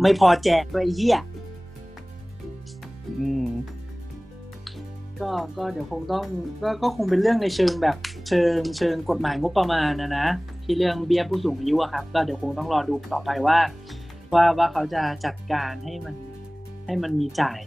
ไม่พอแจกด้วยไอ้เหี้ยอืม ก็ก็เดี๋ยวคงต้องก็ก็คงเป็นเรื่องในเชิงแบบเชิงเชิงกฎหมายงบประมาณนะนะที่เรื่องเบี้ยผู้สูงอายุอะครับ ก็เดี๋ยวคงต้องรอดูต่อไปว่า ว่าว่าเขาจะจัดการให้มันให้มันมีจ่าย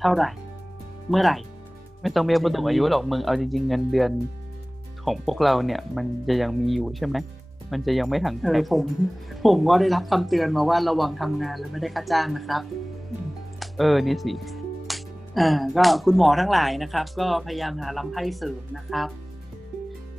เท่าไหร่ เมื่อไหร่ ไม่ต้องเบี้ยผู้สูงอายุหรอกมึงเอาจริงๆเงินเดือนของพวกเราเนี่ย มันจะยังมีอยู่ใช่ไหมมันจะยังไม่ถังเอแตอกผม ผมก็ได้รับคำเตือนมาว่าระวังทำงานแล้วไม่ได้ค่าจ้างนะครับ เออนี่สิ อ่าก็คุณหมอทั้งหลายนะครับ ก็พยายามหาลำไพ่เสริมนะครับ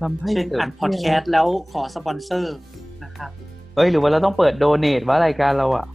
ลำไพ่เช่นเสริมอัดพอดแคสต์แล้วขอสปอนเซอร์นะครับ เอ้ยหรือว่าเราต้องเปิด donate ว่ารายการเราอะ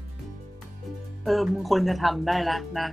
เออมึงควรจะทำได้ละนะ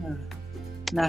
เออนะ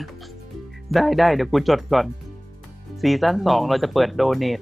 ได้ได้เดี๋ยวกูจดก่อน season สองอืมเราจะเปิด donate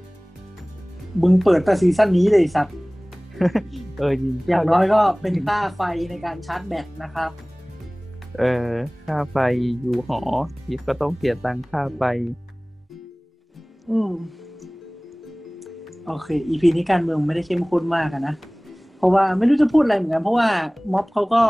มึงเปิดแต่ season นี้เลยสัตว์เออจริงอย่างน้อยก็เป็นค่าไฟในการชาร์จแบตนะครับ เออค่าไฟอยู่หอที่ก็ต้องเสียตังค่าไฟ อืม โอเค อีพีนี้การเมืองไม่ได้เข้มข้นมากอะนะ เพราะว่าไม่รู้จะพูดอะไรเหมือนกัน เพราะว่าม็อบเขาก็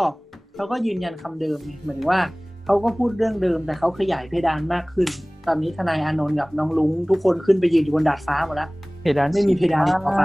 เขาก็ยืนยันคำเดิมไงหมายถึงว่าเขาก็พูดเรื่องเดิม แต่เขาขยายเพดานมากขึ้น ตอนนี้ทนายอานนท์กับน้องลุง ทุกคนขึ้นไปยืนอยู่บนดาดฟ้าหมดแล้วเพดานไม่มีเพดานอีกต่อไป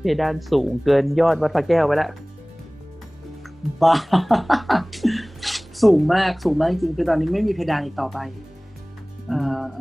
เพดานสูงเกินยอดวัดพระแก้วไปแล้วบ้า สูงมากสูงมากจริงๆคือตอนนี้ไม่มีเพดานอีกต่อไปเอ่อ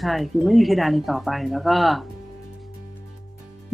ใช่คือไม่มีเพดานอีกต่อไปแล้วก็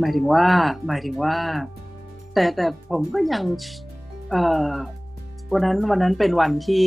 หมายถึงว่า หมายถึงว่า แต่แต่ผมก็ยังเอ่อวันนั้นวันนั้นเป็นวันที่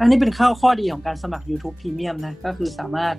อันนี้เป็นข้อข้อดีของการสมัคร YouTube Premium นะ ก็คือสามารถ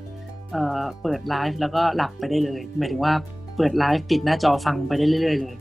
เอ่อเปิดไลฟ์แล้วก็หลับไปได้เลย หมายถึงว่าเปิดไลฟ์ปิดหน้าจอฟังไปได้เรื่อยๆเลย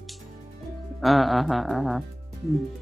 อ่าอ่าฮะอ่าฮะอืมเอ่อ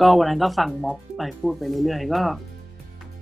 ก็วันนั้นก็ฟังม็อบไปพูดไปเรื่อยๆก็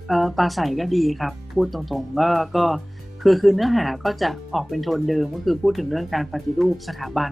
เอ่อปลาใสก็ดีครับ พูดตรงๆก็ก็คือคือเนื้อหาก็จะออกเป็นโทนเดิมก็คือพูดถึงเรื่องการปฏิรูปสถาบัน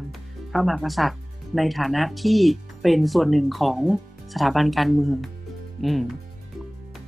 พระมหากษัตริย์ ในฐานะที่เป็นส่วนหนึ่งของสถาบันการเมืองอืม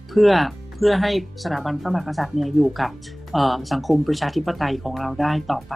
เพื่อเพื่อให้สถาบันพระมหากษัตริย์เนี่ยอยู่กับเอ่อสังคมประชาธิปไตยของเราได้ต่อไป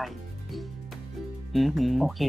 อืมหืมโอเค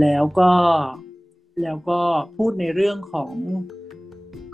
แล้วก็ แล้วก็พูดในเรื่องของ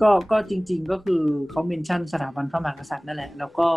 ก็ก็จริง ๆ ก็คือเขาเมนชั่นสถาบันพระมหากษัตริย์นั่นแหละ แล้วก็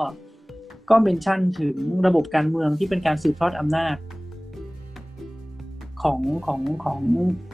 ก็เมนชั่นถึงระบบการเมืองที่เป็นการสืบทอดอำนาจ ของของของ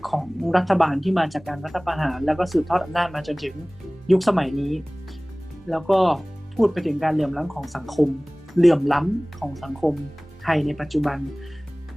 ของรัฐบาลที่มาจากการรัฐประหาร แล้วก็สืบทอดอำนาจมาจนถึงยุคสมัยนี้ แล้วก็พูดไปถึงการเหลื่อมล้ำของสังคม เหลื่อมล้ำของสังคมไทยในปัจจุบัน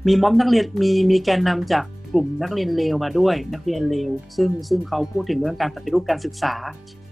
มีม็อบนักเรียนมีมีแกนนำจาก กลุ่มนักเรียนเลวมาด้วยนักเรียนเลวซึ่งซึ่งเขาพูดถึงเรื่องการปฏิรูปการศึกษา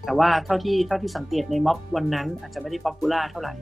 แต่ว่าเท่าที่เท่าที่สังเกตในม็อบวันนั้นอาจจะไม่ได้ popular เท่าไหร่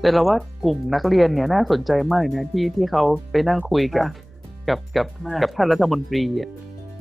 แต่เราว่ากลุ่มนักเรียนเนี่ยน่าสนใจมากนะที่ที่เขาไปนั่งคุยกับอะกับกับมากกับท่านรัฐมนตรีอะ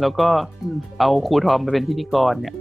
แล้วก็อืมเอาครูทอมไปเป็นพิธีกรเนี่ย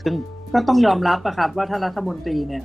ซึ่งก็ต้องยอมรับอะครับว่าถ้ารัฐมนตรีเนี่ย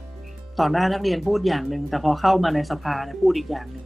ต่อหน้านักเรียนพูดอย่างหนึ่งแต่พอเข้ามาในสภาเนี่ยพูดอีกอย่างหนึ่ง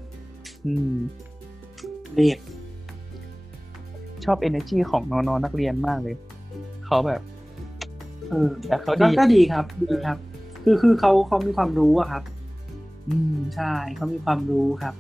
อืมเรียก ชอบ energy ของน้องๆนักเรียนมากเลย เขาแบบ เออแต่เขาก็ดีก็ดีครับ ดีครับ คือคือเขาเขามีความรู้อะครับ อืมใช่เขามีความรู้ครับ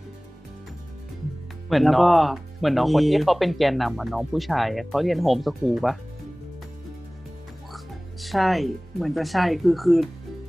เหมือนแล้วน้องก็เหมือนน้องมีคนที่เขาเป็นแกนนำอะน้องผู้ชายอะเขาเรียนโฮมสคูลปะใช่ เหมือนจะใช่คือคือ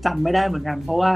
จำไม่ได้เหมือนกัน เพราะว่า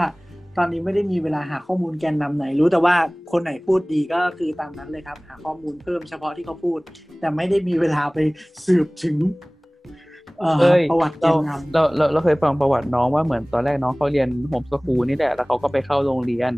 ตอนนี้ไม่ได้มีเวลาหาข้อมูลแกนนำไหน รู้แต่ว่าคนไหนพูดดีก็คือตามนั้นเลยครับ หาข้อมูลเพิ่มเฉพาะที่เขาพูด แต่ไม่ได้มีเวลาไปสืบถึงเอ่อเอ้ยประวัติแกเรานนำเราเราเราเคยฟังประวัติน้องว่าเหมือนตอนแรกน้องเขาเรียนโฮมสคูลนี่แหละแล้วเขาก็ไปเข้าโรงเรียน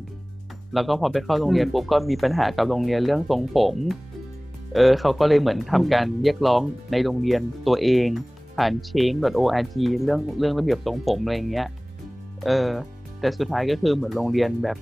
แล้วก็พอไปเข้าโรงเรียนปุ๊บก็มีปัญหากับโรงเรียนเรื่องทรงผม เออเขาก็เลยเหมือนทำการเรียกร้องในโรงเรียนตัวเอง ผ่าน change.org เรื่องเรื่องระเบียบทรงผมอะไรอย่างเงี้ย เออ แต่สุดท้ายก็คือเหมือนโรงเรียนแบบ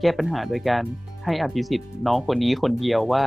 แก้ปัญหาโดยการให้อภิสิทธิ์น้องคนนี้คนเดียวว่า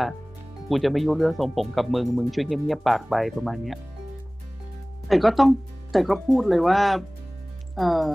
กูจะไม่ยุ่งเรื่องทรงผมกับมึง มึงช่วยเงียบๆปากไปประมาณเนี้ย แต่ก็ต้องแต่ก็พูดเลยว่าเอ่อ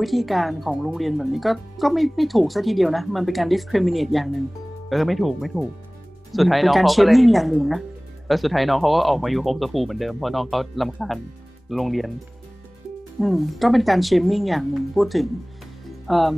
วิธีการของโรงเรียนแบบนี้ก็ก็ไม่ไม่ถูกซะทีเดียวนะ มันเป็นการ discriminate อย่างหนึ่งเออไม่ถูกไม่ถูก สุดท้ายเป็นน้องการเขาเชก็มเลยมิ่งอย่างหนึ่งนะแล้วสุดท้ายน้องเขาก็ออกมาอยู่ homeschool เหมือนเดิมเพราะน้องเขารำคาญโรงเรียน อืมก็เป็นการ shaming อย่างหนึ่งพูดถึงเอ่ม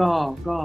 ก็ก็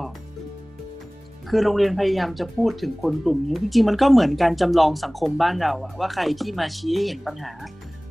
คือโรงเรียนพยายามจะพูดถึงคนกลุ่มนี้ จริงๆมันก็เหมือนการจำลองสังคมบ้านเราอะว่าใครที่มาชี้ให้เห็นปัญหา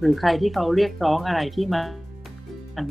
หรือใครที่เขาเรียกร้องอะไรที่มันมัน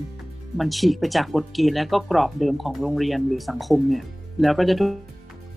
มันฉีกไปจากกฎเกณฑ์และก็กรอบเดิมของโรงเรียนหรือสังคมเนี่ย แล้วก็จะถูก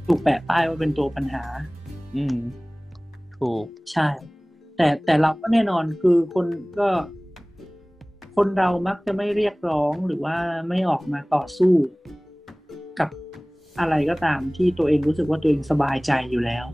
ถูกแปะป้ายว่าเป็นตัวปัญหา อืม ถูก ใช่ แต่แต่เราก็แน่นอนคือคนก็ คนเรามักจะไม่เรียกร้องหรือว่าไม่ออกมาต่อสู้ กับอะไรก็ตามที่ตัวเองรู้สึกว่าตัวเองสบายใจอยู่แล้ว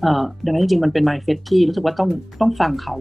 เอ่อดังนั้นจริงๆมันเป็น mindset ที่รู้สึกว่าต้องต้องฟังเขา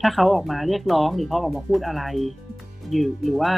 ถ้าเขาออกมาเรียกร้องหรือเขาออกมาพูดอะไร อยู่หรือว่า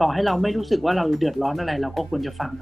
ต่อให้เราไม่รู้สึกว่าเราเดือดร้อนอะไร เราก็ควรจะฟัง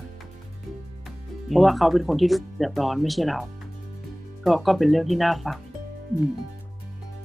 เพราะว่าเขาเป็นคนที่รู้สึกเดือดร้อนไม่ใช่เรา ก็ก็เป็นเรื่องที่น่าฟัง อืม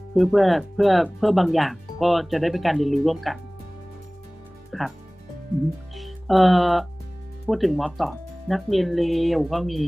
เพื่อเพื่อเพื่อเพื่อบางอย่าง ก็จะได้เป็นการเรียนรู้ร่วมกันครับอืมเอ่อพูดถึงม็อบต่อ นักเรียนเลวก็มี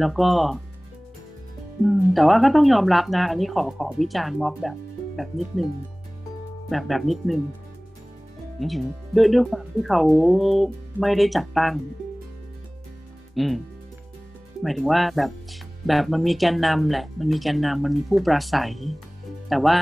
แล้วก็อืมแต่ว่าก็ต้องยอมรับนะ อันนี้ขอขอวิจารณ์ม็อบแบบแบบนิดนึง แบบแบบนิดนึงอือหือด้วยด้วยความที่เขาไม่ได้จัดตั้ง อืม หมายถึงว่าแบบแบบมันมีแกนนำแหละ มันมีแกนนำมันมีผู้ปราศัย แต่ว่า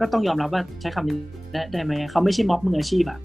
ก็ต้องยอมรับว่าใช้คำนี้ได้ได้ไหมเขาไม่ใช่ม็อบมืออาชีพอะ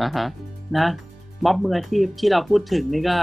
อ่าฮะนะม็อบมืออาชีพที่เราพูดถึงนี่ก็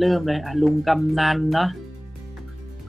เริ่มเลยอะลุงกำนันเนาะ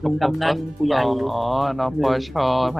ลุงกำนันผู้ใหญ่อ๋อนปช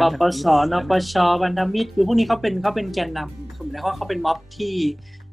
ปปสนปชพันธมิตรคือพวกนี้เขาเป็นเขาเป็นแกนนำสมมติว่าเขาเป็นม็อบที่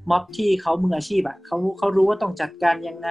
ม็อบที่เขามืออาชีพอะเขาเขารู้ว่าต้องจัดการยังไง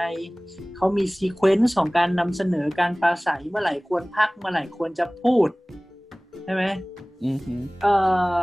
เขามี sequence ของการนำเสนอการปราศรัยเมื่อไหร่ควรพักเมื่อไหร่ควรจะพูดใช่ไหมอือหือ เออ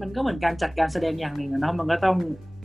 มันก็เหมือนการจัดการแสดงอย่างหนึ่งอะเนาะมันก็ต้อง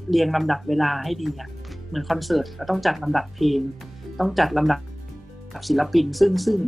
เรียงลำดับเวลาให้ดีอะเหมือนคอนเสิร์ตเราต้องจัดลำดับเพลง ต้องจัดลำดับศิลปิน ซึ่งซึ่ง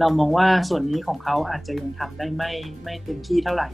เรามองว่าส่วนนี้ของเขาอาจจะยังทำได้ไม่ไม่เต็มที่เท่าไหร่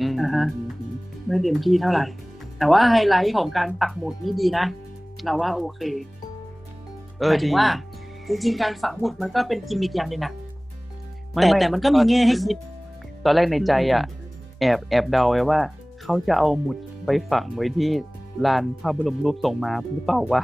อืมอ่าฮะอือหือไม่เต็มที่เท่าไหร่ แต่ว่าไฮไลท์ของการปักหมุดนี่ดีนะ เราว่าโอเค เอหอมายถึดีงว่า จริง ๆ การฝังหมุดมันก็เป็นกิมมิคอย่างหนึ่งนะไม่ แต่ไม่แต่มันก็มีแง่ให้คิด ตอนแรกในใจอะ แอบแอบเดาไว้ว่า เขาจะเอาหมุดไปฝังไว้ที่ลานพระบรมรูปทรงมาหรือเปล่าวะ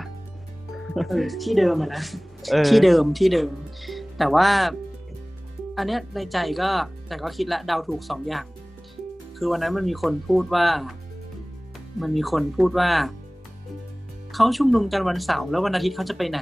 เออที่เดิมอะนะเออที่เดิมที่เดิม แต่ว่า อันเนี้ยในใจก็ แต่ก็คิดละเดาถูกสองอย่าง คือวันนั้นมันมีคนพูดว่า มันมีคนพูดว่าเขาชุมนุมกันวันเสาร์แล้ววันอาทิตย์เขาจะไปไหน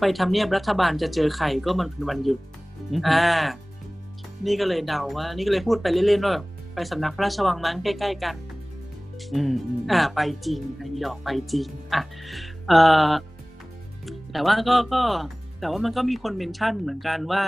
ไปทำเนียบรัฐบาลจะเจอใครก็มันเป็นวันหยุด อือหืออ่า นี่ก็เลยเดาว่า นี่ก็เลยพูดไปเล่นๆว่าแบบไปสำนักพระราชวังมั้งใกล้ ๆ กันอืมอืมอ่า ไปจริงไอ้ดอกไปจริง อะเอ่อแต่ว่าก็ก็ แต่ว่ามันก็มีคนเมนชั่นเหมือนกันว่า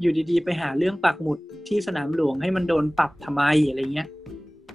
อยู่ดีๆ ไปหาเรื่องปักหมุดที่สนามหลวงให้มันโดนปรับทำไมอะไรเงี้ย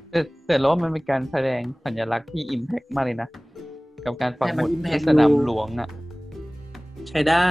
แต่แต่แล้วว่ามันเป็นการแสดงสัญลักษณ์ที่อิมแพกมากเลยนะ กับการปักหมุดให้มัน impact ที่สนามอยู่หลวงอะ ใช้ได้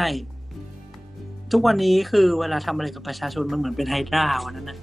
ทุกวันนี้คือเวลาทำอะไรกับประชาชนมันเหมือนเป็นไฮดราวันนั้นนะ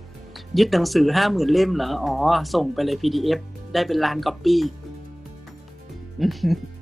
ยึดหนังสือห้าหมื่นเล่มเหรอ อ๋อ ส่งไปเลย PDF ได้เป็นล้านก๊อปปี้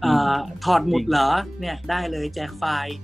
อ่าถอดหมุดเหรอ เนี่ยได้เลยแจกไฟล์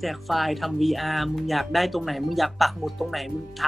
แจกไฟล์ทำ VR มึงอยากได้ตรงไหน มึงอยากปักหมุดตรงไหน มึงท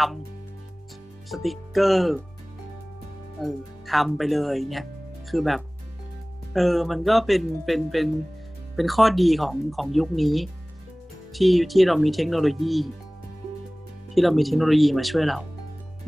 ำสติกเกอร์ เออทำไปเลยเนี่ย คือแบบ เออ มันก็เป็นเป็นเป็นเป็นข้อดีของของยุคนี้ ที่ที่เรามีเทคโนโลยี ที่เรามีเทคโนโลยีมาช่วยเรา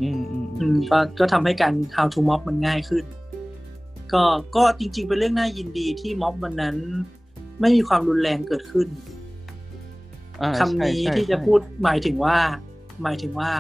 อืมอืมอืมก็ก็ทำให้การ how to mob มันง่ายขึ้น ก็ก็จริง ๆ เป็นเรื่องน่ายินดีที่ม็อบวันนั้น ไม่มีความรุนแรงเกิดขึ้นอ่าคำนี้ใช่ใช่ที่จะใช่พูดหมายถึงว่า หมายถึงว่า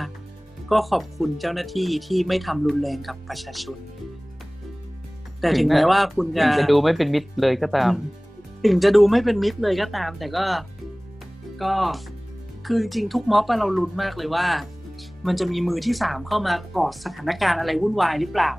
ก็ขอบคุณเจ้าหน้าที่ที่ไม่ทำรุนแรงกับประชาชน แต่ถึงแม้ว่าคุณถึจะงจะดูไม่เป็นมิตรเลยก็ตาม ถึงจะดูไม่เป็นมิตรเลยก็ตาม แต่ก็ ก็คือจริงๆทุกม็อบอะเราลุ้นมากเลยว่า มันจะมีมือที่สามเข้ามากอดสถานการณ์อะไรวุ่นวายหรือเปล่า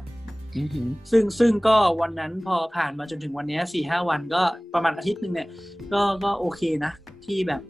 อือหือซึ่งซึ่งก็วันนั้นพอผ่านมาจนถึงวันเนี้สี่ห้าวันก็ประมาณอาทิตย์หนึ่งเนี่ย ก็ก็โอเคนะ ที่แบบ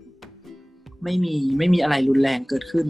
ไม่มีไม่มีอะไรรุนแรงเกิดขึ้น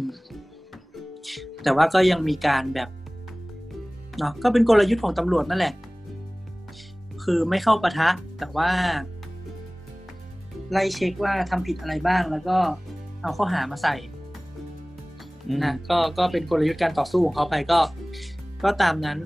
แต่ว่าก็ยังมีการแบบเนาะก็เป็นกลยุทธ์ของตำรวจนั่นแหละ คือไม่เข้าปะทะ แต่ว่า ไล่เช็คว่าทำผิดอะไรบ้าง แล้วก็เอาข้อหามาใส่อืมนะก็ก็เป็นกลยุทธ์การต่อสู้ของเขาไปก็ ก็ตามนั้น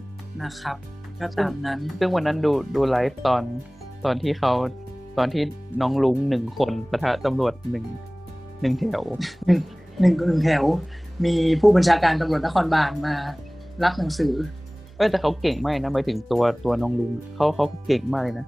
นะครับก็ตามนั้น ซึ่งวันนั้นดูดูไลฟ์ตอนตอนที่เขาตอนที่น้องลุงหนึ่งคนประทะตำรวจหนึ่งหนึ่งแถวหนึ่งหนึ่งหนึ่งแถว มีผู้บัญชาการตำรวจนครบาลมารับหนังสือเอ้ยแต่เขาเก่งมากนะหมายถึงตัวตัวน้องลุงเขาเขาเก่งมากเลยนะ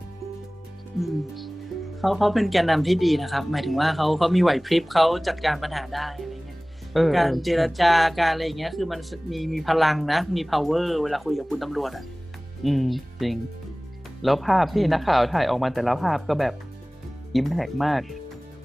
อืม เขาเขาเป็นแกนนำที่ดีนะครับ หมายถึงว่าเขาเขามีไหวพริบเขาจัดการปัญหาได้อะไรเงี้ยเออการออเจรจาการอะไรอย่างเงี้ย คือมันมีมีพลังนะ มี power เวลาคุยกับคุณตำรวจอะ อืม จริง แล้วภาพที่อืมนักข่าวถ่ายออกมาแต่ละภาพก็แบบอิมแพกมาก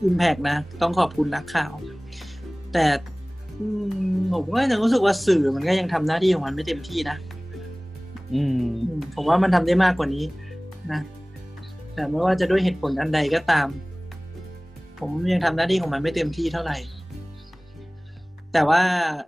อิมแพกนะ ต้องขอบคุณนักข่าว แต่อืมผมก็ยังรู้สึกว่าสื่อมันก็ยังทำหน้าที่ของมันไม่เต็มที่นะ อืมอืมผมว่ามันทำได้มากกว่านี้นะ แต่ไม่ว่าจะด้วยเหตุผลอันใดก็ตาม ผมยังทำหน้าที่ของมันไม่เต็มที่เท่าไหร่ แต่ว่า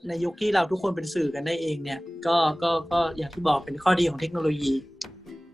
ในยุคที่เราทุกคนเป็นสื่อกันได้เองเนี่ย ก็ก็ก็อย่างที่บอกเป็นข้อดีของเทคโนโลยี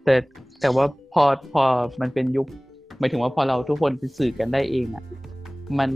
แต่แต่ว่าพอพอมันเป็นยุคหมายถึงว่าพอเราทุกคนเป็นสื่อกันได้เองอะ มัน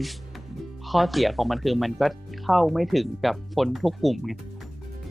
ข้อเสียของมันคือมันก็เข้าไม่ถึงกับคนทุกกลุ่มไง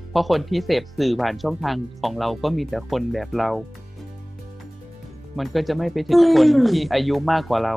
เพราะคนที่เสพสื่อผ่านช่องทางของเราก็มีแต่คนแบบเรา มันก็จะไม่ไปถึงคนอืมที่อายุมากกว่าเรา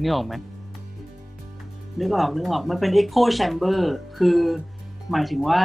นี่ออกไหมนึกออกนึกออก มันเป็น echo chamber คือหมายถึงว่า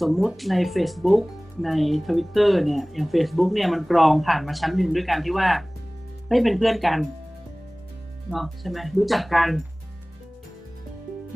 สมมุติใน Facebook ใน Twitter เนี่ย อย่าง Facebook เนี่ยมันกรองผ่านมาชั้นหนึ่งด้วยการที่ว่าเฮ้ยเป็นเพื่อนกันเนาะใช่ไหมรู้จักกัน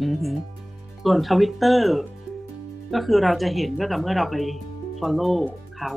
อือหือส่วนทวิตเตอร์ก็คือเราจะเห็นก็แต่อเมื่อเราไป follow เขา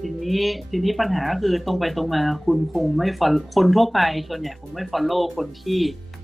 ทีนี้ทีนี้ปัญหาก็คือตรงไปตรงมาคุณคงไม่ follow คนทั่วไปส่วนใหญ่คงไม่ follow คนที่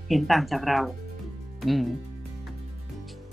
เห็นต่างจากเรา อืม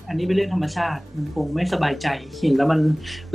อันนี้เป็นเรื่องธรรมชาติ มันคงไม่สบายใจเห็นแล้วมัน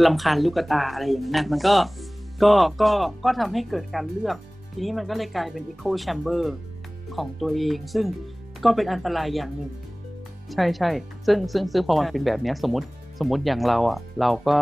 ลำคาญลูกตาอะไรอย่างนั้นนะมันก็ก็ก็ก็ทำให้เกิดการเลือก ทีนี้มันก็เลยกลายเป็น echo chamber ของตัวเอง ซึ่งก็เป็นอันตรายอย่างหนึ่ง ใช่ใช่ซึ่งซึ่งซึ่งพอมันใช่เป็นแบบเนี้ยสมมติ สมมติอย่างเราอะเราก็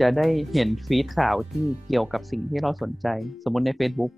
จะได้เห็นฟีดข่าวที่เกี่ยวกับสิ่งที่เราสนใจ สมมติใน Facebook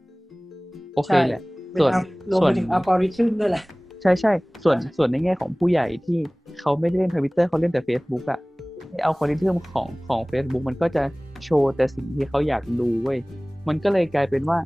โอเคแหละเป็นส่วนอัลรวมส่วไปนถึงอัลกอริทึมด้วยแหละใช่ใช่ส่วนใช่ส่วนในแง่ของผู้ใหญ่ที่เขาไม่ได้เล่นทวิตเตอร์เขาเล่นแต่ Facebook อะไออัลกอริทึมของของ Facebook มันก็จะโชว์แต่สิ่งที่เขาอยากดูเว้ยมันก็เลยกลายเป็นว่า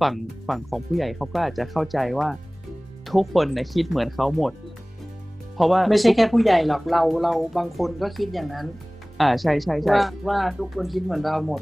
ฝั่งฝั่งของผู้ใหญ่เขาก็อาจจะเข้าใจว่าทุกคนนะคิดเหมือนเขาหมด เพราะว่าไม่ใช่แค่ผู้ใหญ่หรอกเราเราบางคนก็คิดอย่างนั้น อ่าใช่ใช่ใช่ว่าว่าทุกคนคิดเหมือนเราหมด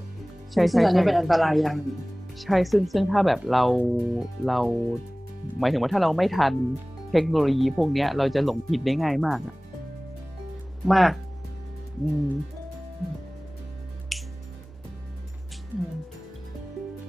ใช่ใช่ซึ่งอันนี้ใช่เป็นอันตรายอย่างหนึ่งใช่ซึ่งซึ่งถ้าแบบเราเราหมายถึงว่าถ้าเราไม่ทันเทคโนโลยีพวกเนี้ย เราจะหลงผิดได้ง่ายมากอะมาก อืมอืม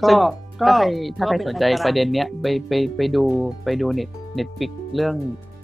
ซึ่ก็งก็ถ้าใครถ้าใครก็สป็นใจอัตายประเด็นเนี้ยไปไปไปดูไปดูเน็ตเน็ตฟิกเรื่อง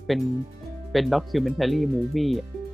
เป็น เป็นด็อกิ m e n t a r y มูวี่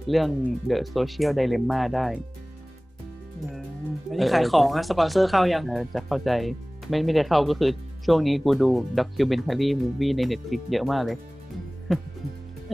เรื่อง The Social Dilemma ได้อืมไม่ได้ขายของอะสปอนเซอร์เข้ายังเออจะเข้าใจไม่ไม่ได้เข้าก็คือช่วงนี้กูดู documentary movie ใน Netflix เยอะมากเลย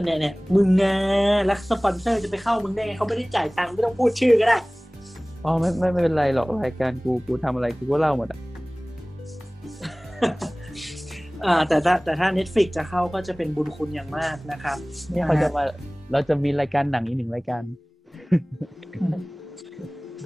เนี่ยเนี่ยมึงไงแล้วสปอนเซอร์จะไปเข้ามึงได้ไงเขาไม่ได้จ่ายตังค์ไม่ต้องพูดชื่อก็ได้อ๋อไม่ไม่ไม่เป็นไรหรอกรายการกูกูทำอะไรกูก็เล่าหมดอะ อ่าแต่ถ้าแต่ถ้า Netflix จะเข้าก็จะเป็นบุญคุณอย่างมากนะครับนี่เขาจะมาเราจะมีรายการหนังอีกหนึ่งรายการ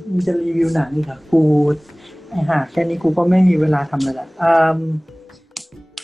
มึงจะรีวิวหนังอีกเหรอกูไอหาแค่นี้กูก็ไม่มีเวลาทำเลยละอืม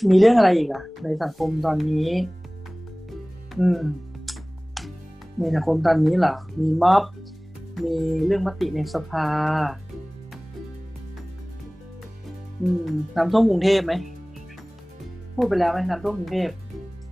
มีเรื่องอะไรอีกอะในสังคมตอนนี้ อืม ในสังคมตอนนี้เหรอ มีม็อบ มีเรื่องมติในสภา อืมน้ำท่วมกรุงเทพไหม พูดไปแล้วไหมน้ำท่วมกรุงเทพ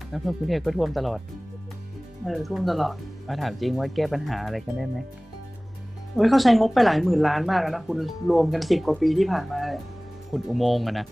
น้ำท่วมกรุงเทพก็ท่วมตลอด เออท่วมตลอดมาถามจริงว่าแก้ปัญหาอะไรกันได้ไหมเฮ้ยเขาใช้งบไปหลายหมื่นล้านมากแล้วนะคุณรวมกันสิบกว่าปีที่ผ่านมาเลยขุดอุโมงค์อะนะ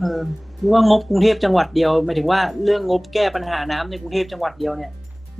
เออรู้ว่างบกรุงเทพจังหวัดเดียวหมายถึงว่าเรื่องงบแก้ปัญหาน้ำในกรุงเทพจังหวัดเดียวเนี่ย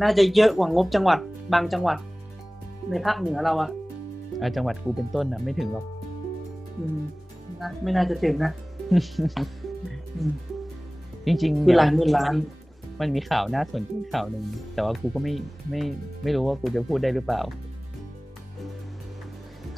น่าจะเยอะกว่างบจังหวัดบางจังหวัด ในภาคเหนือเราอะเอาจังหวัดกูเป็นต้นนะไม่ถึงหรอกอืมนะไม่น่าจะถึงนะอืม จริงๆคือหลายหมื่นล้าน มันมีข่าวน่าสนใจข่าวหนึ่งแต่ว่ากูก็ไม่ไม่ไม่รู้ว่ากูจะพูดได้หรือเปล่า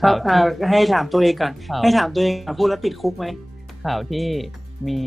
ครับข่าวที่อ่าให้ถามตัวเองก่อนข่าวให้ถามตัวเองก่อนพูดแล้วติดคุกไหมข่าวที่มี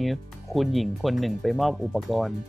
คุณหญิงคนหนึ่งไปมอบอุปกรณ์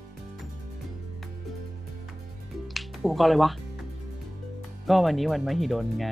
อุปกรณ์อะไรวะ ก็วันนี้วันมหิดลไง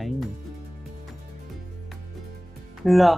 เหรอ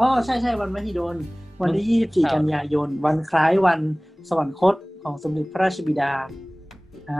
อ๋อใช่ใช่วันมหิดล วันที่ 24 กันยายน วันคล้ายวันสวรรคตของสมเด็จพระราชบิดา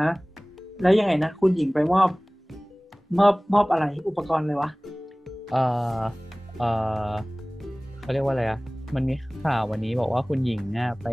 ฮะแล้วยังไงนะ คุณหญิงไปมอบ มอบมอบอะไรอุปกรณ์อะไรวะเอ่อเอ่อเขาเรียกว่าอะไรอะมันมีข่าววันนี้บอกว่าคุณหญิงอะไป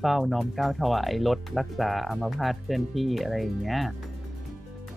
เฝ้าน้อมเกล้าถวายรถรักษาอัมพาตเคลื่อนที่อะไรอย่างเงี้ย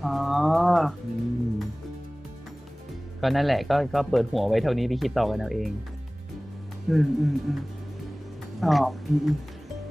อ๋ออืมก็นั่นแหละก็ก็เปิดหัวไว้เท่านี้ไปคิดต่อกันเอาเอง อืมอืมอืมอ๋ออืมอืม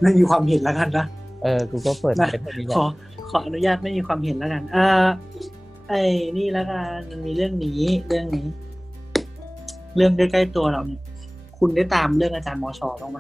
ไม่มีความเห็นแล้วกันนะเออกูก็เปิดนะไปเท่านี้แหขละอขออนุญาตไม่มีความเห็นแล้วกันอ่าไอ้นี่แล้วกันมันมีเรื่องนี้เรื่องนี้ เรื่องใกล้ๆตัวเราเนี่ย คุณได้ตามเรื่องอาจารย์มอชอบ้างไหม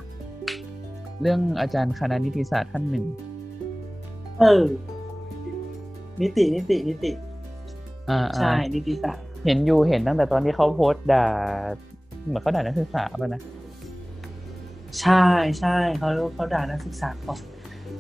เรื่องอาจารย์คณะนิติศาสตร์ท่านหนึ่ง เออ นิตินิตินิติ อ่าอ่าใช่นิติศาสตร์ เห็นอยู่เห็นตั้งแต่ตอนที่เขาโพสต์ด่า เหมือนเขาด่านักศึกษาป่ะนะ ใช่ใช่เขาเขาด่านักศึกษาก่อน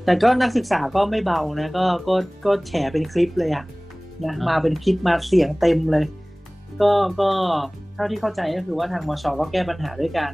แต่ก็นักศึกษาก็ไม่เบานะ ก็ก็ก็แฉเป็นคลิปเลยอะนะอ่ามมาเป็นคลิปมาเสียงเต็มเลย ก็ก็เท่าที่เข้าใจก็คือว่าทางมชก็แก้ปัญหาด้วยการ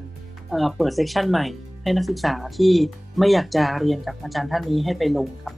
เอ่อเปิดเซกชันใหม่ ให้นักศึกษาที่ไม่อยากจะเรียนกับอาจารย์ท่านนี้ให้ไปลงกับ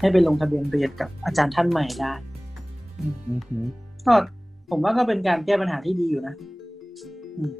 ให้ไปลงทะเบียนเรียนกับอาจารย์ท่านใหม่ได้อือหือก็ผมว่าก็เป็นการแก้ปัญหาที่ดีอยู่นะอืม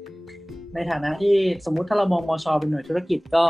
ในฐานะที่สมมุติถ้าเรามองมชเป็นหน่วยธุรกิจก็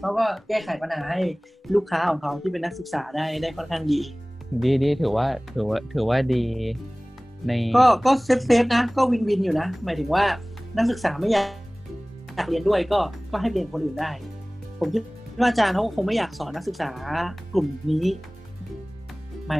เขาก็แก้ไขปัญหาให้ลูกค้าของเขาที่เป็นนักศึกษาได้ได้ค่อนข้างดี ดีดีถือว่าถือว่าถือว่าดีในก็ก็ safe safe นะก็ win-win อยู่นะ หมายถึงว่านักศึกษาไม่อยากอยากเรียนด้วยก็ก็ให้เรียนคนอื่นได้ ผมคิดว่าอาจารย์เขาก็คงไม่อยากสอนนักศึกษากลุ่มนี้ไหม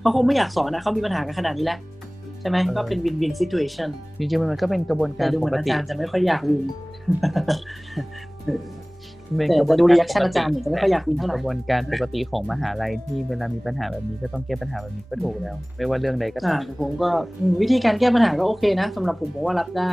เขาคงไม่อยากสอนนะเขามีปัญหากันขนาดนี้แล้วใช่ไหมก็เป็น win-win situationจริงๆมันก็เป็นกระบวนการปกติ แต่รดูเหมือนอาจารย์จะไม่ค่อยอยาก winแต่กระบวแต่นดู reaction อาจารย์เหมือนจะไม่ค่อยอยาก win เท่าไหกร่ระบวนการปกติของมหาลัยที่เวลามีปัญหาแบบนี้ก็ต้องแก้ปัญหาแบบนี้ก็ถูกแล้ว ไม่ว่าเรื่องใดก็อ่าตามแต่ผมก็อืมวิธีการแก้ปัญหาก็โอเคนะสำหรับผมผมว่ารับได้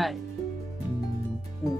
อืมอืม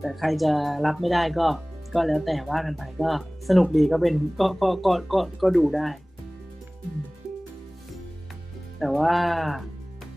แต่ใครจะรับไม่ได้ก็ก็แล้วแต่ว่ากันไปก็สนุกดีก็เป็นก็ก็ก็ก็ก็ดูได้อืมแต่ว่า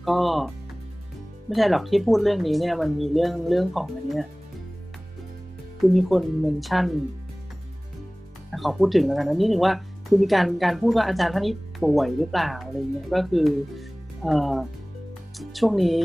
ก็ไม่ใช่หรอกที่พูดเรื่องนี้เนี่ย มันมีเรื่องเรื่องของอันเนี้ยคือมีคนเมนชั่นขอพูดถึงแล้วกันนะนิดหนึ่งว่าคือมีการการพูดว่าอาจารย์ท่านนี้ป่วยหรือเปล่าอะไรเงี้ยก็คือเอ่อช่วงนี้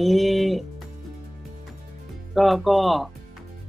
ก็ก็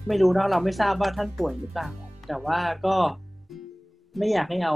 ไม่รู้นะเราไม่ทราบว่าท่านป่วยหรือเปล่า แต่ว่าก็ไม่อยากให้เอา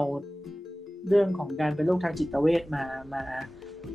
เรื่องของการเป็นโรคทางจิตเวชมามา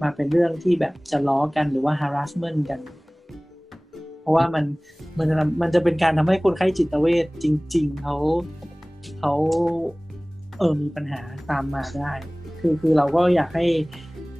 มาเป็นเรื่องที่แบบจะล้อกันหรือว่า harassment กัน เพราะว่ามันมันจะมันจะเป็นการทำให้คนไข้จิตเวชจริง ๆเขาเขาเออมีปัญหาตามมาได้ คือคือเราก็อยากให้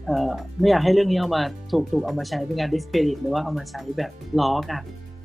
เอ่อไม่อยากให้เรื่องนี้เอามาถูกถูกเอามาใช้เป็นการ discredit หรือว่าเอามาใช้แบบล้อกัน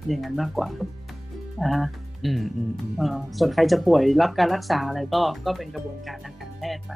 อย่างนั้นมากกว่าอ่าฮะอืมอืมอืมเอ่อส่วนใครจะป่วยรับการรักษาอะไรก็ก็เป็นกระบวนการทางการแพทย์ไป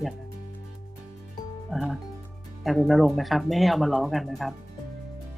อย่างนั้นอ่าฮะ แต่รณรงค์นะครับ ไม่ให้เอามาล้อกันนะครับ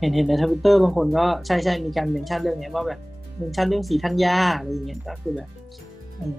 เห็นเห็นในทวิตเตอร์บางคนก็ใช่ใช่มีการเมนชั่นเรื่องเนี้ยว่าแบบเมนชั่นเรื่องสีธัญญาอะไรอย่างเงี้ยก็คือแบบเออ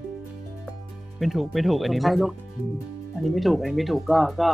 ไม่ถูกไม่ถูกอันนี้คนไข้โรคอืมอันนี้ไม่ถูกอันนี้ไม่ถูกก็ก็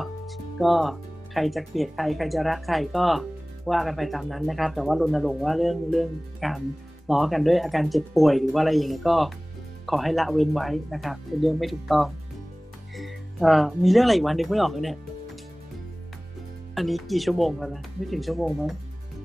ก็ใครจะเกลียดใครใครจะรักใครก็ว่ากันไปตามนั้นนะครับ แต่ว่ารณรงค์ว่าเรื่องเรื่องการล้อกันด้วยอาการเจ็บป่วยหรือว่าอะไรอย่างเงี้ยก็ขอให้ละเว้นไว้นะครับ เป็นเรื่องไม่ถูกต้องเอ่อมีเรื่องอะไรอีกวันนึงไม่ออกเลยเนี่ย อันนี้กี่ชั่วโมงแล้วนะไม่ถึงชั่วโมงมั้ง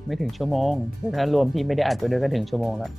ไม่ถึงชั่วโมงแต่ถ้ารวมที่ไม่ได้อัดไปด้วยก็ถึงชั่วโมงแล้ว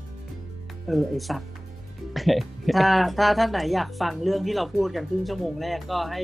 เออไอสัตว์ถ้าถ้าท่านไหนอยากฟังเรื่องที่เราพูดกันครึ่งชั่วโมงแรกก็ให้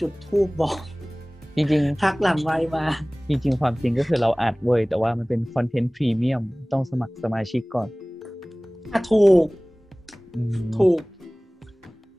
จุดทูบบอก จริงทักหลังไว้มาๆจริง ๆ ความจริงก็คือเราอัดเว้ยแต่ว่ามันเป็นคอนเทนต์พรีเมียมต้องสมัครสมาชิกก่อนอะถูกอืมถูก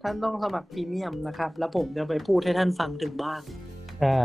ท่านต้องสมัครพรีเมียมนะครับ แล้วผมจะไปพูดให้ท่านฟังถึงบ้าน ใช่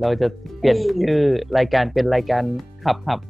เราจะเปลี่ยนอืมชื่อรายการเป็นรายการหับหับ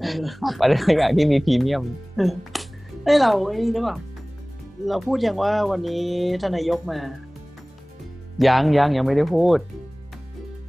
เออหับอะไรสักอย่างที่มีพรีเมียมเอ้ยเราไอ้นี่หรือเปล่าเราพูดยังว่าวันนี้ท่านนายกมา ยังยังยังไม่ได้พูด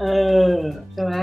เออใช่ไหม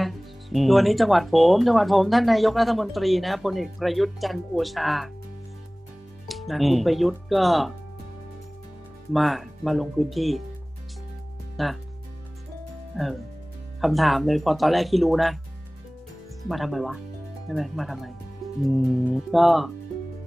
อืมตัวนนี้จังหวัดผมจังหวัดผมท่านนายกรัฐมนตรีนะพลเอกประยุทธ์จันทร์โอชานะคุณประยุทธ์ก็มามาลงพื้นที่นะ เออคำถามเลยพอตอนแรกที่รู้นะ มาทำไมวะใช่ไหมมาทำไม อืมก็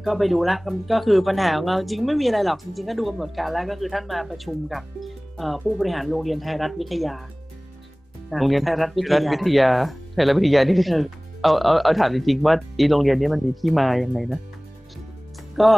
ก็ไปดูละก็ก็คือปัญหาของเราจริงไม่มีอะไรหรอกจริง ๆ ก็ดูกำหนดการแล้วก็คือท่านมาประชุมกับเอ่อผู้บริหารโรงเรียนไทยรัฐวิทยาะโรงเรียนไทยรัฐวิไททยรัฐยาวิทยาไทยรัฐวิทยานี่เออเอาเอาเอาถามจริงๆว่าอีโรงเรียนนี้มันมีที่มายังไงนะ ก็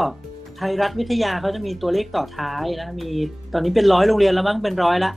ไทยรัฐวิทยาเขาจะมีตัวเลขต่อท้ายนะมีตอนนี้เป็นร้อยโรงเรียนแล้วมั้งเป็นร้อยละ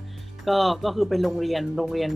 ก็ก็คือเป็นโรงเรียนโรงเรียน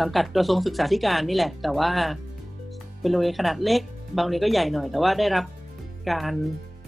สังกัดกระทรวงศึกษาธิการนี่แหละ แต่ว่าเป็นโรงเรียนขนาดเล็ก บางโรงเรียนก็ใหญ่หน่อย แต่ว่าได้รับการ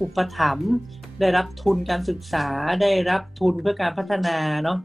อุปถัมภ์ได้รับทุนการศึกษาได้รับทุนเพื่อการพัฒนาเนาะ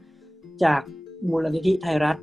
จากมูลนิธิไทยรัฐ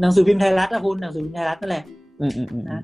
หนังสือพิมพ์ไทยรัฐนะคุณหนังสือพิมพ์ไทยรัฐนั่นแหละอืมอืมอืมนะ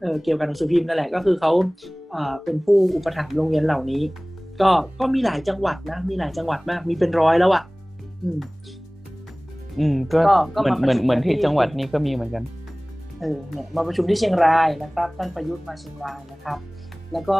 เออเกี่ยวกับหนังสือพิมพ์นั่นแหละก็คือเขาเอ่อเป็นผู้อุปถัมภ์โรงเรียนเหล่านี้ ก็ก็มีหลายจังหวัดนะมีหลายจังหวัดมากมีเป็นร้อยแล้วอะ่ะ อืม อืม ก็ก็ก็เหมือนมาเหมือนประชุมเหมือนที่กันที่จังหวัดนี้ก็มีเหมือนกันเออเนี่ยมาประชุมที่เชียงรายนะครับ ท่านประยุทธ์มาเชียงรายนะครับ แล้วก็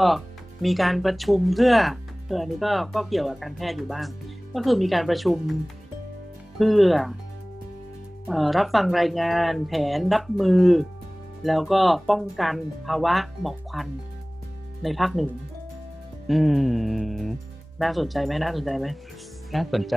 มีการประชุมเพื่อเอออันนี้ก็ก็เกี่ยวกับการแพทย์อยู่บ้าง ก็คือมีการประชุมเพื่อเออรับฟังรายงานแผนรับมือ แล้วก็ป้องกันภาวะหมอกควันในภาคเหนืออืมน่าสนใจไหมน่าสนใจไหม น่าสนใจ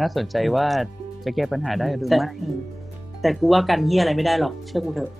น่าสนใจว่าจะแก้ปัญหาได้หรือแต่ไม่อืมแต่กูว่ากันเฮียอะไรไม่ได้หรอก เชื่อกูเถอะ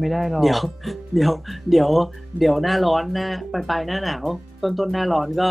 ไม่ได้หรอก เดี๋ยว เดี๋ยว เดี๋ยว เดี๋ยวหน้าร้อนหน้าปลายปลายหน้าหนาว ต้นต้นหน้าร้อนก็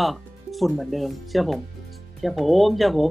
ฝุ่นเหมือนเดิม เชื่อผม เชื่อผม เชื่อผม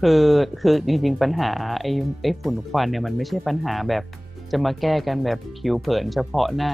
คือ คือจริงๆปัญหาไอ้ไอ้ฝุ่นควันเนี่ยมันไม่ใช่ปัญหาแบบ จะมาแก้กันแบบผิวเผินเฉพาะหน้า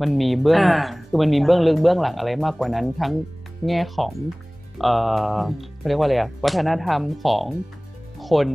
มันมีเบื้องอ่าคือมันมีเบื้องลึกเบื้องหลังอะไรมากกว่านั้น ทั้งแง่ของ เอ่ออมเขาเรียกว่าอะไรอะวัฒนธรรมของคน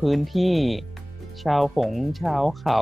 พื้นที่ชาวฝงชาวเขา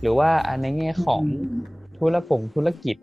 หรือว่าอันในแง่ของธุรกงธุรกิจ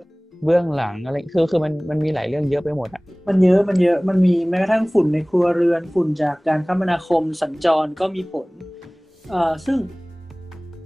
เบื้องหลังอะไรคือคือมันมันมีหลายเรื่องเยอะไปหมดอะมันเยอะมันเยอะมันมีแม้กระทั่งฝุ่นในครัวเรือนฝุ่นจากการคมนาคมสัญจรก็มีผลเอ่อซึ่ง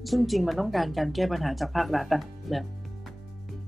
ซึ่งจริงมันต้องการการแก้ปัญหาจากภาครัฐอะแบบ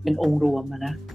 เป็นองค์รวมอะนะอืม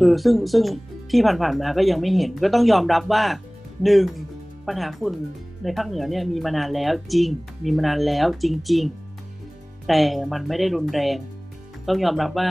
คือซึ่งซึ่งที่ผ่านๆมาก็ยังไม่เห็น ก็ต้องยอมรับว่าหนึ่งปัญหาฝุ่นในภาคเหนือเนี่ยมีมานานแล้วจริง มีมานานแล้วจริง ๆ แต่มันไม่ได้รุนแรง ต้องยอมรับว่า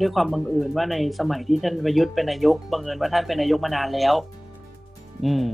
ด้วยความบังเอิญว่าในสมัยที่ท่านประยุทธ์เป็นนายกบังเอิญว่าท่านเป็นนายกมานานแล้ว อืม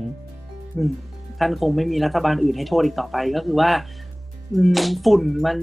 อืม ท่านคงไม่มีรัฐบาลอื่นให้โทษอีกต่อไปก็คือว่า อืม ฝุ่นมัน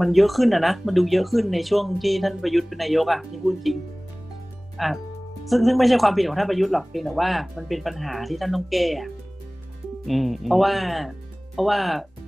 มันเยอะขึ้นอะนะมันดูเยอะขึ้นในช่วงที่ท่านประยุทธ์เป็นนายกอะที่พูดจริง อะซึ่งซึ่งไม่ใช่ความผิดของท่านประยุทธ์หรอกเพียงแต่ว่ามันเป็นปัญหาที่ท่านต้องแก้อะอืมเพราะว่า เพราะว่า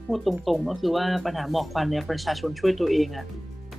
พูดตรงๆ ก็คือว่าปัญหาหมอกควันเนี่ยประชาชนช่วยตัวเองอะ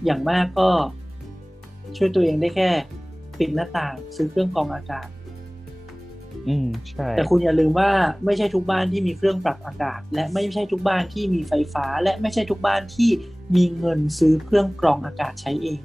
อย่างมากก็ช่วยตัวเองได้แค่ปิดหน้าต่าง ซื้อเครื่องกรองอากาศ อืมใช่ แต่คุณอย่าลืมว่าไม่ใช่ทุกบ้านที่มีเครื่องปรับอากาศ และไม่ใช่ทุกบ้านที่มีไฟฟ้า และไม่ใช่ทุกบ้านที่มีเงินซื้อเครื่องกรองอากาศใช้เอง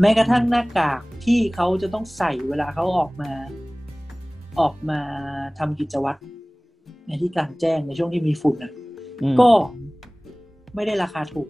แม้กระทั่งหน้ากากที่เขาจะต้องใส่เวลาเขาออกมา ออกมาทำกิจวัตรในที่กลางแจ้งในช่วงที่มีฝุ่นน่ะอืมก็ไม่ได้ราคาถูก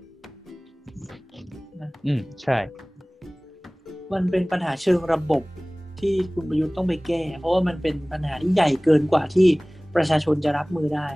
อืมใช่ มันเป็นปัญหาเชิงระบบที่คุณประยุทธ์ต้องไปแก้ เพราะว่ามันเป็นปัญหาที่ใหญ่เกินกว่าที่ประชาชนจะรับมือได้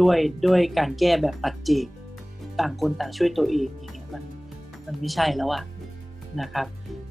ด้วยด้วยการแก้แบบปัจเจกต่างคนต่างช่วยตัวเองอย่างเงี้ย มันมันไม่ใช่แล้วอะนะครับ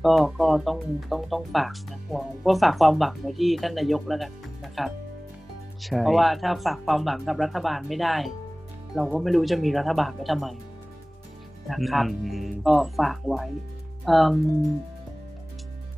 ก็ก็ต้องต้องต้องฝากนะผมก็ฝากความหวังไว้ที่ท่านนายกแล้วกันนะครับใช่เพราะว่าถ้าฝากความหวังกับรัฐบาลไม่ได้ เราก็ไม่รู้จะมีรัฐบาลไว้ทำไมนะครับอืมก็ฝากไว้เอิ่ม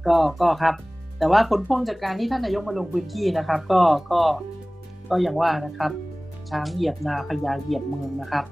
ก็ก็ครับ แต่ว่าผลพ่วงจากการที่ท่านนายกมาลงพื้นที่นะครับ ก็ก็ก็อย่างว่านะครับ ช้างเหยียบนาพญาเหยียบเมืองนะครับ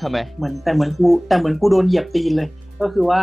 ทำไมเหมือนแต่เหมือนกูแต่เหมือนกูโดนเหยียบตีนเลย ก็คือว่า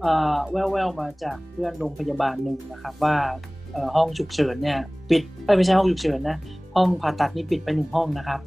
เอ่อแววๆมาจากเพื่อนโรงพยาบาลหนึ่งนะครับว่าเอ่อห้องฉุกเฉินเนี่ย ปิดเอ้ยไม่ใช่ห้องฉุกเฉินนะห้องผ่าตัดนี่ปิดไปหนึ่งห้องนะครับ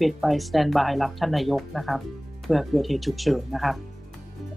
ปิดไปสแตนบายรับท่านนายกนะครับ เพื่อเกิดเหตุฉุกเฉินนะครับ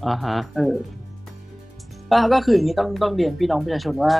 อ่าฮะเออก็ก็คืออย่างนี้ต้องต้องเรียนพี่น้องประชาชนว่า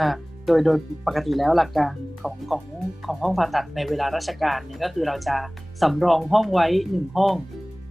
โดยโดยปกติแล้วหลักการของของของห้องผ่าตัดในเวลาราชการเนี่ยก็คือเราจะสำรองห้องไว้หนึ่งห้อง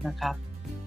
นะครับ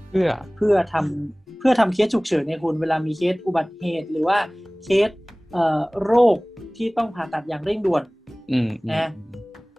เพื่อเพื่อทำเพื่อทำเคสฉุกเฉินเนี่ยคุณเวลามีเคสอุบัติเหตุ หรือว่าเคสเอ่อโรคที่ต้องผ่าตัดอย่างเร่งด่วนอืมอืมนะ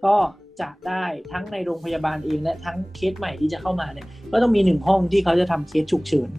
ก็จะได้ทั้งในโรงพยาบาลเองและทั้งเคสใหม่ที่จะเข้ามาเนี่ย ก็ต้องมีหนึ่งห้องที่เขาจะทำเคสฉุกเฉิน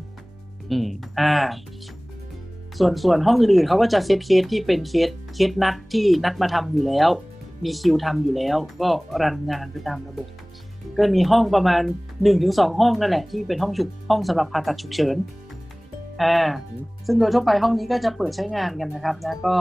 อืมอ่า ส่วนส่วนห้องอื่นๆเขาก็จะ set case ที่เป็น case case นัดที่นัดมาทำอยู่แล้ว มีคิวทำอยู่แล้ว ก็รันงานไปตามระบบ ก็มีห้องประมาณหนึ่งถึงสองห้องนั่นแหละที่เป็นห้องฉุกห้องสำหรับผ่าตัดฉุกเฉินอ่าซึ่งโดยทั่วไปห้องนี้ก็จะเปิดใช้งานกันนะครับนะก็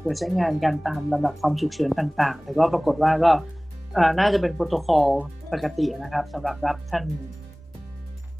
เปิดใช้งานกันตามลำดับความฉุกเฉินต่างๆ แต่ก็ปรากฏว่าก็อ่าน่าจะเป็นโปรโตคอลปกตินะครับสำหรับรับท่าน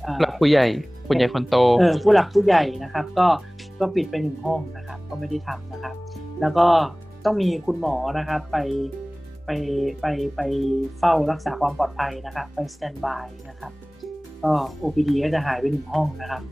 อ่าหลักผู้ใหญ่ผู้ใหญ่คนโตเออผู้หลักผู้ใหญ่นะครับ ก็ก็ปิดไปหนึ่งห้องนะครับ ก็ไม่ได้ทำนะครับ แล้วก็ต้องมีคุณหมอนะครับ ไป ไปไปไปเฝ้ารักษาความปลอดภัยนะครับ ไปสแตนบายนะครับ ก็ OPD ก็จะหายไปหนึ่งห้องนะครับ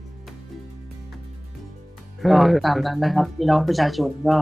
ก็ตามนั้นนะครับพี่น้องประชาชนก็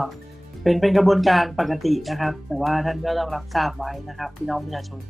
เป็นเป็นกระบวนการปกตินะครับ แต่ว่าท่านก็ต้องรับทราบไว้นะครับ พี่น้องประชาชน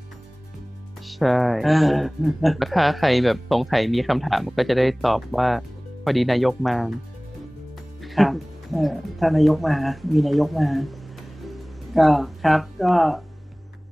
ใช่เออแล้วถ้าใครแบบสงสัยมีคำถามก็จะได้ตอบว่า พอดีนายกมาครับ เออท่านนายกมา มีนายกมา ก็ครับ ก็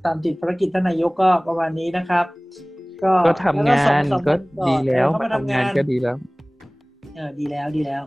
ตามติดภารกิจท่านนายกก็ประมาณนี้นะครับ ก็ก็ทำงานแล้วสอสอก็วันดีแล้วเออเขามามาทำงางทำานนก็ดีแล้ว เออดีแล้วดีแล้ว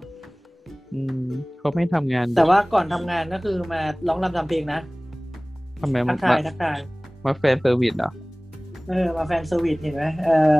อืมเขาไม่ทำงาน แต่ว่าก่อนทำงานก็คือมาร้องรำทำเพลงนะทำไมทัมากทายทักทายมา fan service เหรอเออมา fan service เห็นไหมเออ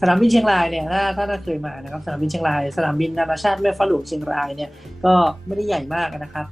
สนามบินเชียงรายเนี่ยถ้าถ้าถ้าเคยมานะครับ สนามบินเชียงราย สนามบินนานาชาติแม่ฟ้าหลวงเชียงรายเนี่ยก็ไม่ได้ใหญ่มากนะครับ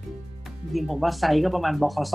จริงๆผมว่าไซส์ก็ประมาณบขส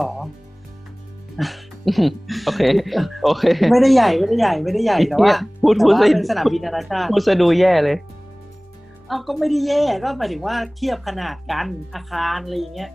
โอเค โอเค ไม่ได้ใหญ่ไม่ได้ใหญ่ไม่ได้ใหญ่แต่ว่าพูดแต่พูดว่าซะเป็นสนามบินนานาชาติพูดซะดูแย่เลยเอ้าก็ไม่ได้แย่ก็หมายถึงว่าเทียบขนาดกันอาคารอะไรอย่างเงี้ย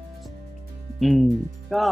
อืม ก็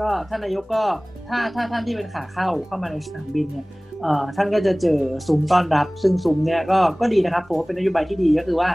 ก็ท่านนายกก็ถ้าถ้าท่านที่เป็นขาเข้าเข้ามาในสนามบินเนี่ยเอ่อท่านก็จะเจอซุ้มต้อนรับ ซึ่งซุ้มเนี่ยก็ก็ดีนะครับผมว่าเป็นนโยบายที่ดีก็คือว่า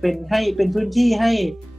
เป็นให้เป็นพื้นที่ให้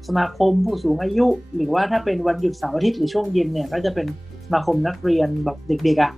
สมาคมผู้สูงอายุ หรือว่าถ้าเป็นวันหยุดเสาร์อาทิตย์หรือช่วงเย็นเนี่ย ก็จะเป็นส มาคมนักเรียนแบบเด็กๆอะ่ะ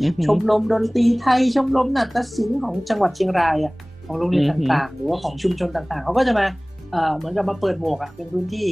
อือหือชมรมดนตรีไทยชมรมนาฏศิลป์ของจังหวัดเชียงรายอะของโรงเรียนอือหือต่างๆ หรือว่าของชุมชนต่างๆเขาก็จะมาเอ่อเหมือนกับมาเปิดหมวกอะเป็นพื้นที่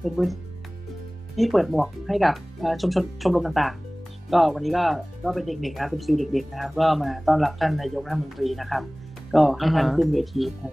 เป็นพื้นที่เปิดหมวกให้กับเอ่อชุมชนชมรมต่างๆ ก็วันนี้ก็ก็เป็นเด็กๆนะครับเป็นคิวเด็ก ๆ นะครับ ก็มาต้อนรับท่านนายกรัฐมนตรีนะครับ ก็ให้ท่านขึ้นเวทีใน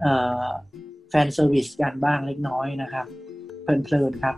เอ่อแฟนเซอร์วิสกันบ้างเล็กน้อยนะครับเพลินๆครับ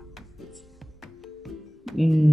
อืม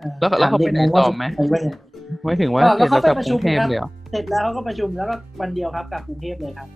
อ่อแล้วแล้วเขาไปไหนต่อไหมถาเด็กๆว่าเนี่ยไม่ถึงว่าก็เสร็จเขาแล้วไปกลับประกชุรุมงเทพครับเลยเหรอเสร็จแล้วเขาก็ประชุมแล้วก็วันเดียวครับกลับกรุงเทพเลยครับ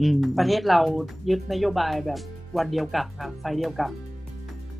อืม ประเทศเรายึดนโยบายแบบวันเดียวกลับครับไฟล์เดียวกลับ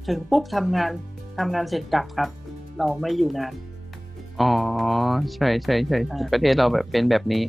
ถึงปุ๊บทำงานทำงานเสร็จกลับครับ เราไม่อยู่นาน อ๋อใช่ใช่ใช่อ่าประเทศเราแบบเป็นแบบนี้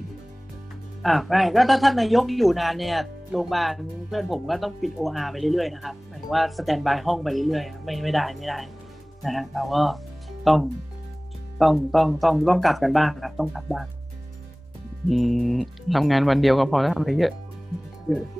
อ่าไม่ก็ถ้าท่านนายกอยู่นานเนี่ย โรงพยาบาลเพื่อนผมก็ต้องปิด OR ไปเรื่อยๆนะครับหมายถึงว่าสแตนบายห้องไปเรื่อยๆไม่ไม่ได้ไม่ได้นะฮะเราก็ต้องต้องต้องต้องต้องกลับกันบ้างครับ ต้องกลับบ้าง อืมทำงานวันเดียวก็พอแล้วทำอะไรเยอะ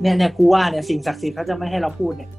เนี่ยเนี่ยกูว่าเนี่ยสิ่งศักดิ์สิทธิ์เขาจะไม่ให้เราพูดเนี่ย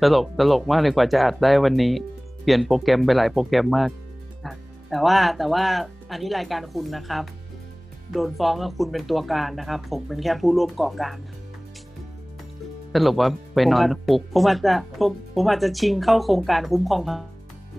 ตลกตลกมากเลยกว่าจะอัดได้วันนี้ เปลี่ยนโปรแกรมไปหลายโปรแกรมมากแต่ว่าแต่ว่าอันนี้รายการคุณนะครับ โดนฟ้องว่าคุณเป็นตัวการนะครับ ผมเป็นแค่ผู้ร่วมก่อการสรุปว่าไปนอนคุกผมอาจจะผมผมอาจจะชิงเข้าโครงการคุ้มครอง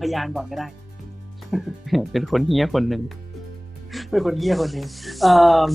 พยานก่อนก็ได้ เป็นคนเฮี้ยคนหนึ่งเป็นคนเฮี้ยคนหนึ่งเอ่อ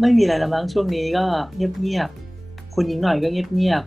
ไม่มีอะไรแล้วมั้งช่วงนี้ก็เงียบๆคุณหญิงหน่อยก็เงียบ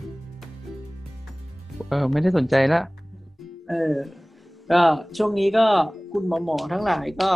เออ ไม่ได้สนใจละๆเออก็ช่วงนี้ก็คุณหมอหมอๆทั้งหลายก็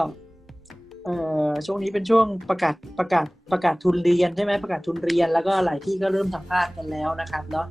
เอ่อช่วงนี้เป็นช่วงประกาศประกาศประกาศทุนเรียนใช่ไหมประกาศทุนเรียนแล้วก็หลายที่ก็เริ่มสัมภาษณ์กันแล้วนะครับเนาะ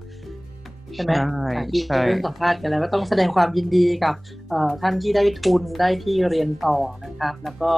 ใช่ไหมใช่หลายที่ก็ใช่เริ่มสัมภาษณ์กันแล้วก็ต้องแสดงความยินดีกับเอ่อท่านที่ได้ทุนได้ที่เรียนต่อนะครับ แล้วก็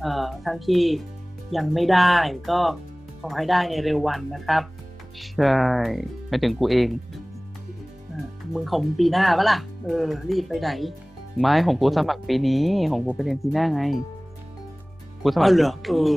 เอ่อท่านที่ยังไม่ได้ก็ขอให้ได้ในเร็ววันนะครับ ใช่ไม่ถึงกูเองอ่ามึงของปีหน้าปะล่ะเออรีบไปไหน ไม้ของกูสมัครปีนี้ของกูไปเรียนปีหน้าไง กูสมัคอ๋รอเหรอเออ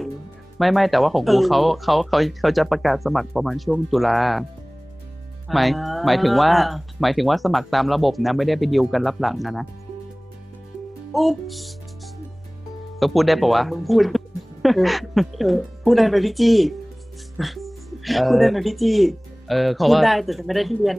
ไม่ไม่แต่ว่าของกูเออเขาเขาเขาเขาจะประกาศสมัครประมาณช่วงตุลาหมายหมายถึงว่า หมายถึงว่าสมัครตามระบบนะ ไม่ได้ไปดิวกันรับหลังนะนะอุ๊บก็พูดได้ปะวะมึงพูดเออเออพูดได้ไหมพี่จี้เอพูดอได้ไหมพี่จี้เออเขาพูดว่าได้แต่ไม่ได้ที่เรียน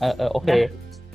เออเออโอเค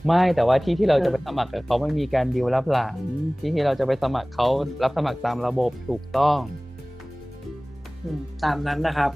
ไม่แต่ว่าที่ที่เราเออจะไปสมัครกับเขาไม่มีการดีลรับหลัง ที่ที่เราจะไปสมัครเขารับสมัครตามระบบถูกต้องอืมตามนั้นนะครับ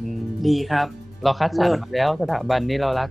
อืมดีครับ เราคัดสรรเลิศมาแล้วสถาบันนี้เรารัก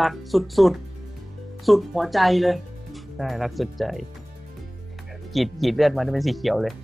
รักสุดสุดสุดหัวใจเลยใช่รักสุดใจกรีดกรีดเลือดมันจะเป็นสีเขียวเลย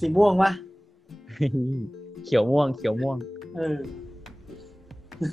สีม่วงวะเขียวม่วง เขียวม่วง เออ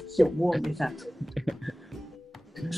เขียวม่วงไอ้สัตว์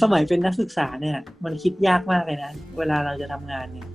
สมัยเป็นนักศึกษาเนี่ย มันคิดยากมากเลยนะ เวลาเราจะทำงานเนี่ย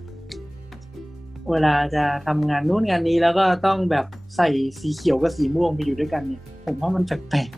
เวลาจะทำงานนู้นงานนี้แล้วก็ต้องแบบใส่สีเขียวกับสีม่วงไปอยู่ด้วยกันเนี่ย ผมว่ามันแปลก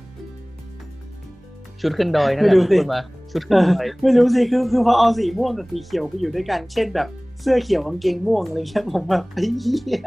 ชุดขึ้นดอยนั่นแหไม่ละรู้สิพูดมาชุดๆขึ้นดอยไม่รู้สิคือคือพอเอาสีม่วงกับสีเขียวไปอยู่ด้วยกัน เช่นแบบเสื้อเขียวกางเกงม่วงอะไรเงี้ยผมแบบไอ้เหี้ย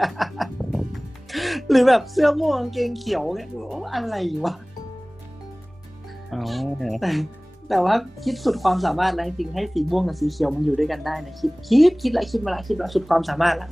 หรือแบบเสื้อม่วงกางเกงเขียวเนี่ยโอ้อะไรวะเอา แต่แต่ว่าคิดสุดความสามารถแล้วจริงๆให้สีม่วงกับสีเขียวมันอยู่ด้วยกันได้นะคิดคิดคิดละคิดมาละคิดละสุดความสามารถละ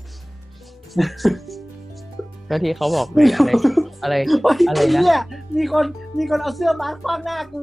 ก็ที่เขาบอกไงไม่อะไรรู้อะไรโอ๊ยอะไรไอ้นะเหี้ยมีคนมีคนเอาเสื้อบาสฟาดหน้ากู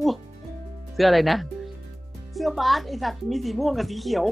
เสื้ออะไรนะ เสื้อบาสไอสัตว์มีสีม่วงกับสีเขียว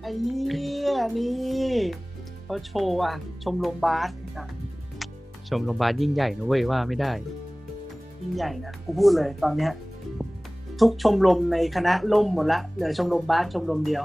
ไอ้เหี้ยนี่เขาโชว์อะ ชมรมบาสไอ้สัตว์ชมรมบาลยิ่งใหญ่นะเว้ยว่าไม่ได้ ยิ่งใหญ่นะกูพูดเลยตอนเนี้ย ทุกชมรมในคณะล่มหมดละเหลือชมรมบาสชมรมเดียว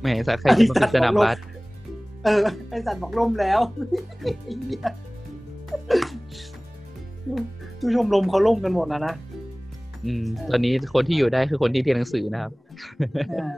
แหมสักใครจะมาเป็นสนามบาสเออไอสัตว์บอกล่มแล้วไอ้เหี้ยทุกชมรมเขาล่มกันหมดแล้วนะอืม ตอนนี้คนที่อยู่ได้คือคนที่เรียนหนังสือนะครับเออ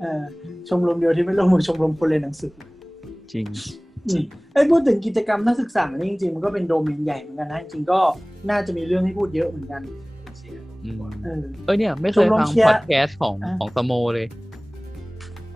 เออชมรมเดียวที่ไม่ล่มคือชมรมคนเรียนหนังสือ จริงอืม ไอ้ยพูดถึงกิจกรรมนักศึกษานี่จริงๆมันก็เป็นโดเมนใหญ่เหมือนกันนะจริงๆก็น่าจะมีเรื่องให้พูดเยอะเหมือนกันอืมเออเอ้ยเนี่ย ไม่เคยชมรมฟังเชียร์พอดแคสต์ของอะของสโมเลย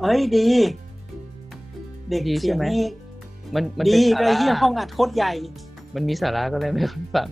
เอ้ยดี เด็กดีเสียงใช่ไหมนี่มันมันดีเป็นก็สาไอ้ที่ระห้องอัดโคตรใหญ่ มันมีสาระก็เลยไม่ค่อยฟัง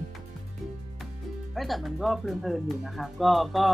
เอ้ยแต่มันก็เพลินๆอยู่นะครับ ก็ก็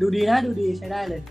ดูดีนะดูดีใช้ได้เลย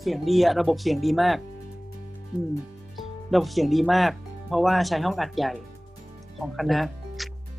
เสียงดีอะระบบเสียงดีมาก อืม ระบบเสียงดีมาก เพราะว่าใช้ห้องอัดใหญ่ของคณะ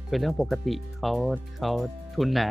เป็นเรื่องปกติเขาเขาทุนหนา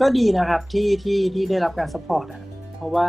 ก็ดีนะครับที่ที่ที่ได้รับการสปอร์ตอะ เพราะว่า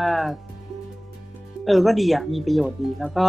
เออก็ดีอะ มีประโยชน์ดีแล้วก็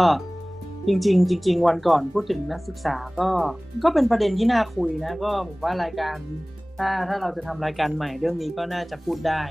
จริง ๆ จริง ๆ วันก่อนพูดถึงนักศึกษาก็ก็เป็นประเด็นที่น่าคุยนะ ก็ผมว่ารายการถ้าถ้าเราจะทำรายการใหม่เรื่องนี้ก็น่าจะพูดได้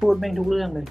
พูดแม่งทุกเรื่องเลย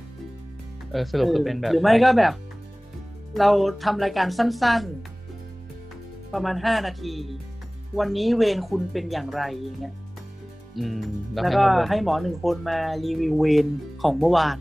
เออสรุปคือเป็นแบบ หรือไม่ก็แบบ เราทำรายการสั้นๆ ประมาณห้านาที วันนี้เวรคุณเป็นอย่างไรอย่างเงี้ยอืมแล้วก็มาบ่นให้หมอหนึ่งคนมารีวิวเวรของเมื่อวาน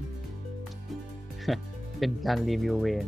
เป็นการรีวิวเวน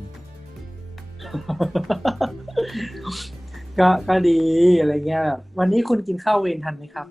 ก็ก็ดีอะไรเงี้ยแบบวันนี้คุณกินข้าวเวรทันไหมครับ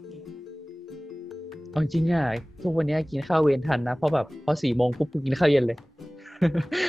เอาจริงอะทุกวันนี้กินข้าวเวรทันนะเพราะแบบพอสี่โมงปุ๊บกูกินข้าวเย็นเลย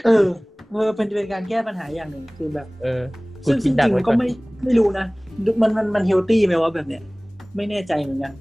เออเออเป็นเป็นการแก้ปัญหาอย่างหนึ่งคือแบบ เออกู ซึ่งจกินดัริกงๆไว้มันก่ก็อนไม่ไม่รู้นะมันมันมันเฮลตี้ไหมว่าแบบเนี้ยไม่แน่ใจเหมือนกัน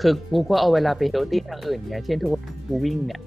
คือกูก็เอาเวลาไปเฮลตี้ทางอื่นไงเช่นทุกวันกูวิ่งเนี่ย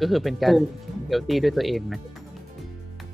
ก็คือเป็นการเออเฮลตี้ด้วยตัวเองนะ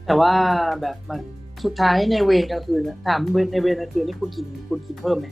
แต่ว่าแบบมันสุดท้ายในเวรกลางคืนนะถามเวรในเวรกลางคืนนี่คุณกินคุณกินเพิ่มไหม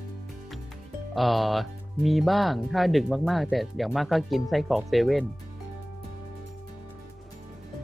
เอ่อมีบ้างถ้าดึกมากๆ แต่อย่างมากก็กินไส้กรอกเซเว่น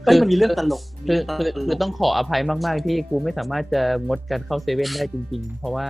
เอ้ยมันมีเรื่องตลกคือมีคือเรื่งตลกคือต้องขออภัยมาก ๆ ที่กูไม่สามารถจะงดการเข้าเซเว่นได้จริง ๆ เพราะว่า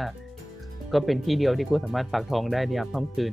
ก็เป็นที่เดียวที่กูสามารถฝากท้องได้ในยามค่ำคืน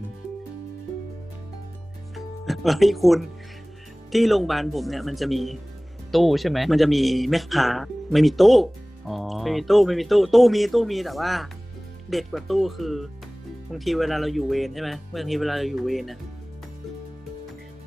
เฮ้ยคุณ ที่โรงพยาบาลผมเนี่ย มันจะมีตู้ใช่ไหมมันจะมีแม่ค้าไม่มีตู้อ๋อไม่มีตู้ไม่มีตู้ตู้มีตู้มีแต่ว่า เด็ดกว่าตู้คือบางทีเวลาเราอยู่เวรใช่ไหมบางทีเวลาเราอยู่เวรนะ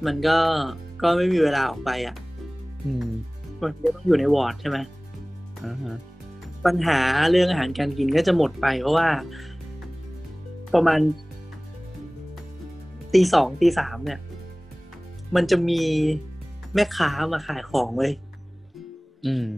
มันก็ก็ไม่มีเวลาออกไปอะ อืมบางทีก็ต้องอยู่ในวอร์ดใช่ไหมอ่าฮะปัญหาเรื่องอาหารการกินก็จะหมดไป เพราะว่า ประมาณตีสองตีสามเนี่ย มันจะมีแม่ค้ามาขายของเลยอืม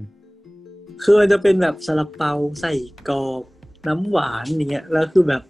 คือมันจะเป็นแบบซาลาเปาใส่กรอบน้ำหวานอย่างเงี้ยแล้วคือแบบ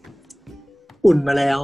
อุ่นมาแล้ว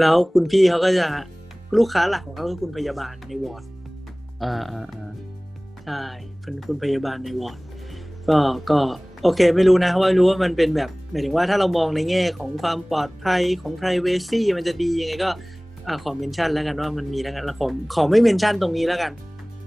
แล้วคุณพี่เขาก็จะลูกค้าหลักของเขาคือคุณพยาบาลในวอร์ด อ่าอ่าอ่าใช่เป็นคุณพยาบาลในวอร์ดก็ก็โอเค ไม่รู้นะว่ารู้ว่ามันเป็นแบบหมายถึงว่าถ้าเรามองในแง่ของความปลอดภัยของ p r i เวซีมันจะดียังไงก็อ่าขอ mention แล้วกันว่ามันมีแล้วกันแล้วขอขอไม่ mention ตรงนี้แล้วกัน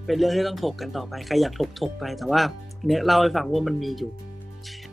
เป็นเรื่องที่ต้องถกกันต่อไปใครอยากถกถกไปแต่ว่าเนี่ยเล่าให้ฟังว่ามันมีอยู่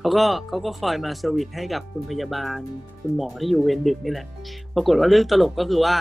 เขาก็เขาก็คอยมา service ให้กับคุณพยาบาล คุณหมอที่อยู่เวรดึกนี่แหละ ปรากฏว่าเรื่องตลกก็คือว่า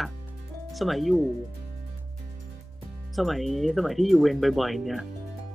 สมัยอยู่ สมัยสมัยที่อยู่เวรบ่อย ๆ เนี่ย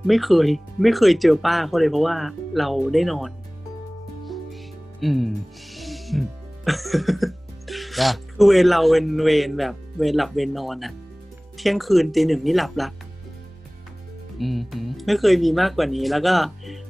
ไม่เคย ไม่เคยเจอป้าเขาเลยเพราะว่าเราได้นอน อืมอืมอะคือเวรเราเวรเวรแบบเวรหลับเวรนอนอะเที่ยงคืนตีหนึ่งนี่หลับละอืมอืมไม่เคยมีมากกว่านี้ แล้วก็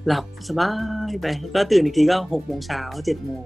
หลับสบายไป ก็ตื่นอีกทีก็หกโมงเช้าเจ็ดโมง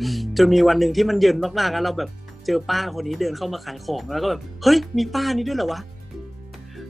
อืมจนมีวันหนึ่งที่มันเย็นมากๆแล้วเราแบบ เจอป้าคนนี้เดินเข้ามาขายของแล้วก็แบบเฮ้ยมีป้านี้ด้วยเหรอวะ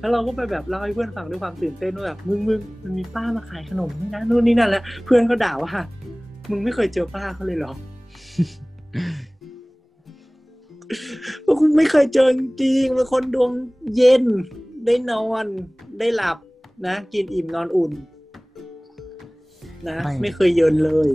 แล้วเราก็ไปแบบเล่าให้เพื่อนฟังด้วยความตื่นเต้นว่าแบบมึงมึงมันมีป้ามาขายขนมนี่นะนู่นนี่นั่นแล้วเพื่อนก็ด่าว่ามึงไม่เคยเจอป้าเขาเลยเหรอพวกคุณไม่เคยเจอจริงๆเป็นคนดวงเย็น ได้นอน ได้หลับนะ กินอิ่มนอนอุ่น นะ ไม่เคยเยินเลย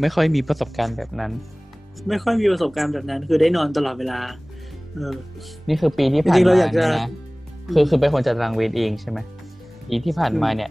ไม่ค่อยมีประสบการณ์แบบนั้น ไม่ค่อยมีประสบการณ์แบบนั้น คือได้นอนตลอดเวลา เออ นี่คือปีที่ผ่านจริงๆเรามาอยากจะเนี่ยนะคือคือเป็นคนจัดตารางเวรเองใช่ไหมปีที่ผ่านมาเนี่ย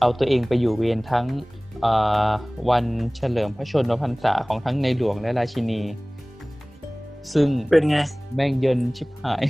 เอาตัวเองไปอยู่เวรทั้งเอ่อวันเฉลิมพระชนมพรรษาของทั้งในหลวงและราชินี ซึ่งเป็นไง แม่งเยินชิบหาย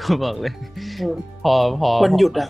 กูบอกเลยเออพอพอวันหยุดอะ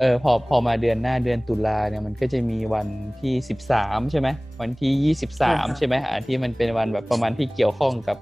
เออพอพอมาเดือนหน้าเดือนตุลาเนี่ยมันก็จะมีวันที่สิบสามใช่ไหมวันที่ยี่สิบสามใช่ไหมอ่าที่มันเป็นวันแบบประมาณที่เกี่ยวข้องกับ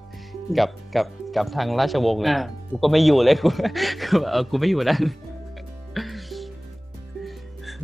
กับกับกับทางราชวงศ์เลยอ่ากูก็ไม่อยู่เลยกูกูแบบเออกูไม่อยู่แล้ว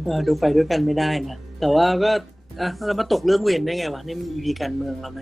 เออดูไปด้วยกันไม่ได้นะแต่ว่าก็อะเรามาตกเรื่องเวรได้ไงวะนี่มันอีพีการเมืองเราไหม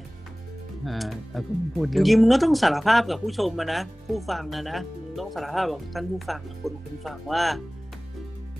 อ่าแล้วก็พูดจเรื่องริงๆมึงก็ต้องสารภาพกับผู้ชมมานะผู้ฟังนะนะมึงต้องสารภาพกับท่านผู้ฟังนะคนคุณฟังว่า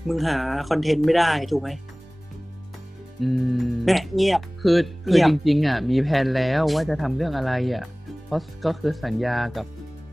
มึงหาคอนเทนต์ไม่ได้ถูกไหมอืมแหมเงียบ คือคือเงียบจริงๆอะ มีแผนแล้วว่าจะทำเรื่องอะไรอะ เพราะก็คือสัญญากับ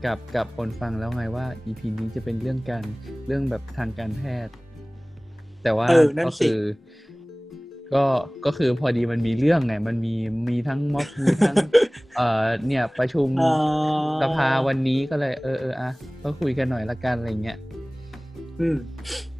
กับกับคนฟังแล้วไงว่า EP นี้จะเป็นเรื่องการเรื่องแบบทางการแพทย์ แต่ว่าเออนั่นก็สิคือ ก็ก็คือพอดีมันมีเรื่องไงมันมีมีทั้งม็อบมีทั้ง เอ่อเนี่ยประชุมเอ่อสภาวันนี้ก็เลย เออเอออะก็คุยกันหน่อยละกันอะไรเงี้ยอืมอืม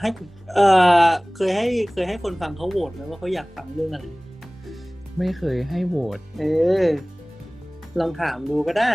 ให้เอ่อเคยให้เคยให้คนฟังเขาโหวตไหมว่าเขาอยากฟังเรื่องอะไรไม่เคยให้โหวตเออ ลองถามดูก็ได้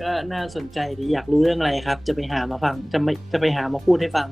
ก็น่าสนใจดีอยากรู้เรื่องอะไรครับ จะไปหามาฟังจะไม่จะไปหามาพูดให้ฟัง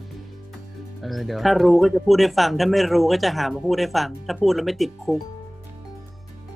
เออเดี๋ยวถ้ารู้ก็จะพูดให้ฟัง ถ้าไม่รู้ก็จะหามาพูดให้ฟัง ถ้าพูดแล้วไม่ติดคุก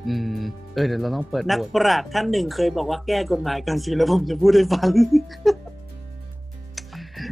อืม เออเดี๋ยวเราต้องเปิดนักโหวตปราชญ์ท่านหนึ่งเคยบอกว่าแก้กฎหมายการซื้อแล้วผมจะพูดให้ฟัง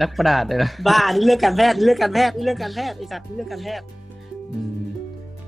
นักปราชญ์เลยนะบ้านี่เรื่องการแพทย์นี่เรื่องการแพทย์นี่เรื่องการแพทย์ไอสัตว์นี่เรื่องการแพทย์อืม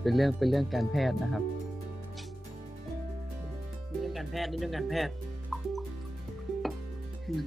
เป็นเรื่องเป็นเรื่องการแพทย์นะครับนี่เรื่องการแพทย์นี่เรื่องการแพทย์อืม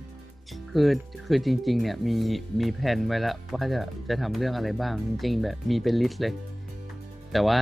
คือคือจริง ๆ เนี่ยมีมีแผนไว้แล้วว่าจะจะทำเรื่องอะไรบ้าง จริง ๆ แบบมีเป็นลิสต์เลย แต่ว่า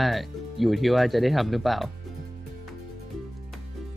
อยู่ที่ว่าจะได้ทำหรือเปล่า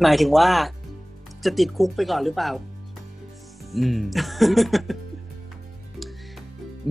หมายถึงว่าจะติดคุกไปก่อนหรือเปล่า อืม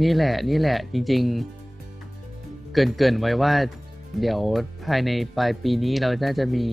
นี่แหละ นี่แหละ จริง ๆ เกรินเกรินไว้ว่า เดี๋ยวภายในปลายปีนี้เราน่าจะมี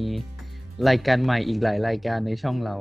รายการใหม่อีกหลายรายการในช่องเรา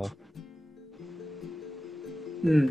อืม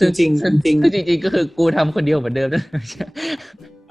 จริงๆจริงๆซึ่จริงๆก็คือกูทำคนเดียวเหมือนเดิมนะ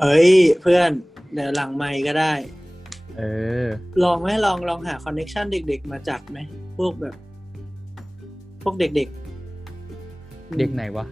เอ้ย เพื่อนเดี๋ยวหลังไม่ก็ได้ เออ ลองไหมลองลองหา connection เด็ก ๆ มาจัดไหมพวกแบบ พวกเด็ก ๆ เด็กไหนวะ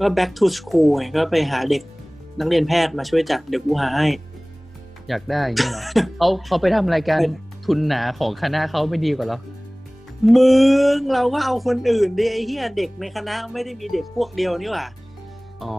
ก็ back to school ไงก็ไปหาเด็กนักเรียนแพทย์มาช่วยจัดเดี๋ยวกูหาให้ อยากได้อย่างนี้เหรอเขาเขาไปทำรายการทุนหนาของคณะเขาไม่ดีกว่าเหรอมึงเราก็เอาคนอื่นดิไอ้เหี้ยเด็กในคณะไม่ได้มีเด็กพวกเดียวนี่หว่าอ๋อ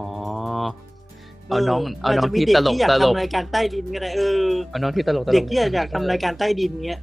เอาน้องเอาน้องจจะมีที่ด็ตกลกที่อยากตลกทำรายการใต้ดินก็ได้เออเอาน้องที่ตลกตลกเด็กที่อยากทำรายการใต้ดินเงี้ย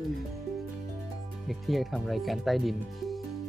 อืมเด็กที่อยากทำรายการใต้ดิน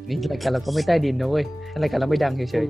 นี่รายการเราก็ไม่ใต้ดินนะเว้ยรายการเราไม่ดังเฉย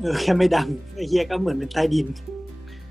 เออแค่ไม่ดังไอ้เหี้ยก็เหมือนเป็นใต้ดิน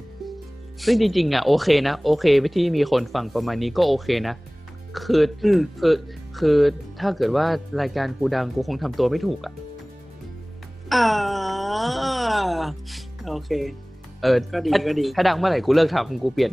ๆซึ่งจริงๆอะโอเคนะโอเคที่มีคนฟังประมาณนี้ก็โอเคนะคืออืมคือคือถ้าเกิดว่ารายการกูดังกูคงทำตัวไม่ถูกอะอ่าโอเค เออก็ดีถ้าก็ดี ถ้าดังเมื่อไหร่กูเลิกทำกูเปลี่ยน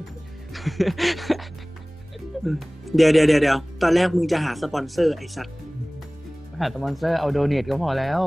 เดี๋ยวเดี๋ยวเดี๋ยวเดี๋ยวตอนแรกมึงจะหาสปอนเซอร์ไอ้สัตว์ หาสปอนเซอร์เอา donate ก็พอแล้ว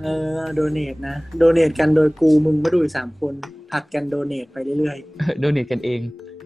เออ donate นะ donate กันโดยกูมึงมาดูอีกสามคนผลัดกัน donate ไปเรื่อย donate กันเอง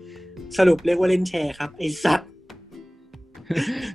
ๆสรุปเรียกว่าเล่นแชร์ครับ ไอ้สัตว์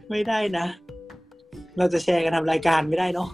ไม่ได้นะ เราจะแชร์กันทำรายการไม่ได้เนาะ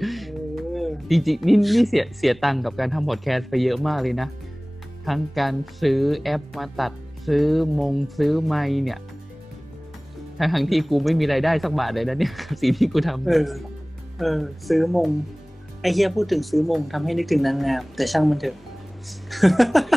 เออจริงๆนี่นี่เสียเสียตังค์กับการทำพอดแคสต์ไปเยอะมากเลยนะ ทั้งการซื้อแอปมาตัดซื้อมงซื้อไมค์เนี่ย ทั้งทั้งๆที่กูไม่มีรายได้สักบาทเลยนะเนี่ยกับสิ่งที่กูทำเออ เออ ซื้อมง ไอ้เหี้ยพูดถึงซื้อมงทำให้นึกถึงนางงาม แต่ช่างมันเถอะ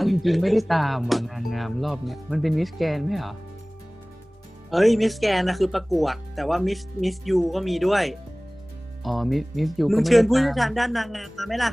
จริงๆไม่ได้ตามว่านางงามรอบเนี้ยมันเป็นมิสแกรนด์ไหมเหรอเอ้ยมิสแกรนด์นะคือประกวด แต่ว่ามิสมิสยูก็มีด้วยอ๋อมิสมิสยูมึงเชิญผู้เชี่ยวชาญด้านนางงามมาไหมล่ะ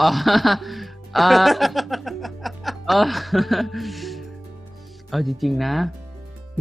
อ๋ออ่าเออเอาจริง ๆ นะ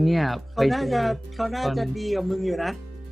เนี่ยเขาไปน่าเจจะอเขาน่าจะดีกับมึงอยู่นะ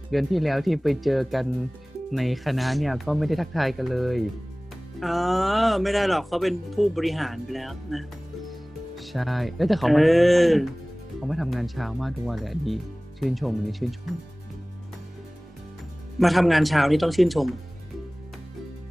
เดือนที่แล้วที่ไปเจอกันในคณะเนี่ยก็ไม่ได้ทักทายกันเลยอ๋อไม่ได้หรอกเขาเป็นผู้บริหารไปแล้วนะ ใช่เอ้ยแต่เขาเอมาอเขามาทำงานเช้ามากทุกวันเลยอะดีชื่นชมอันนี้ชื่นชม มาทำงานเช้านี่ต้องชื่นชม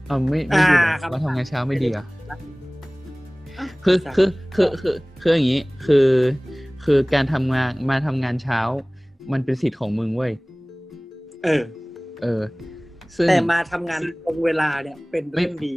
เออไม่ไม่ดีเหรออ่าครับมาทำงานเช้าไม่ดีเหรอะอะคือจ้ะคือคือคือคืออย่างนี้ คือ คือการทำงานมาทำงานเช้า มันเป็นสิทธิ์ของมึงเว้ย เออ เออซึ่งแต่มาทำงานตรงเวลาเนี่ยเป็นเรื่องไม่ดี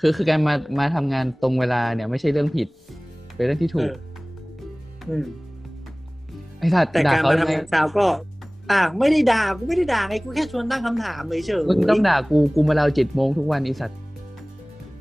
คือคือการมามาทำงานตรงเวลาเนี่ย ไม่ใช่เรื่องผิด เป็นเรื่องที่ถูเอกออืมไอ้สัตว์แต่ด่าการเขามาได้ไหมทำงานเช้าก็ อ่า ไม่ได้ด่ากูไม่ได้ด่าไงกูแค่ชวนตั้งคำถามเฉยๆมึงต้องด่ากูกูมาเราเจ็ดโมงทุกวันไอีสัตว์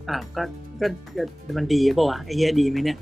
อ่าก็ก็ก็มันดีป่าวะไอ้เฮียดีไหมเนี่ย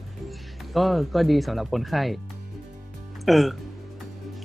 ก็ก็ดีสำหรับคนไข้ เออ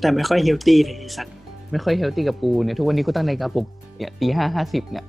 แต่ไม่ค่อยเฮลตี้เลยไอ้สัตว์ไม่ค่อยเฮลตี้กับกูเนี่ยทุกวันนี้กูตั้งในาฬิกาปลุกเนี่ยตีห้าห้าสิบเนี่ย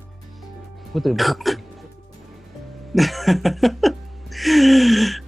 กูตื่นไปทำ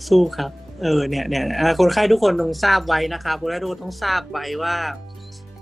สู้ครับ เออเนี่ยเนี่ยอ่าคนไข้ทุกคนต้องทราบไว้นะครับคนไข้ทุกคนต้องทราบไว้ว่า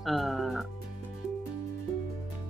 เอ่อ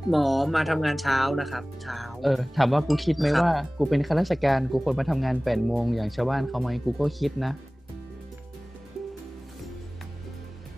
หมอมาทำงานเช้านะครับ เช้า เออ ถามว่ากูคิดไหมครับว่า กูเป็นข้าราชการกูควรมาทำงานแปดโมงอย่างชาวบ้านเขาไหมกูก็คิดนะ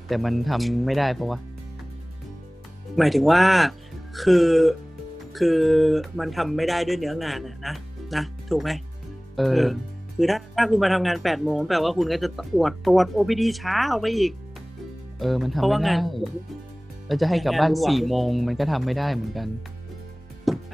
แต่มันทำไม่ได้เพราะว่าหมายถึงว่าคือคือมันทำไม่ได้ด้วยเนื้องานอะนะนะถูกไหมเอเอออคือถ้าถ้าคุณมาทำงานแปดโมงแปลว่าคุณก็จะตรวจตรวจ OPD ช้าออกไปอีก เออมันทำเพราะไม่ว่างาได้นแล้วจะให้กลับบ้านงานวุ่นวายสี่โมงมันก็ทำไม่ได้เหมือนกัน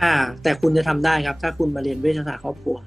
อ่า แต่คุณจะทำได้ครับ ถ้าคุณมาเรียนเวชศาสตร์ครอบครัว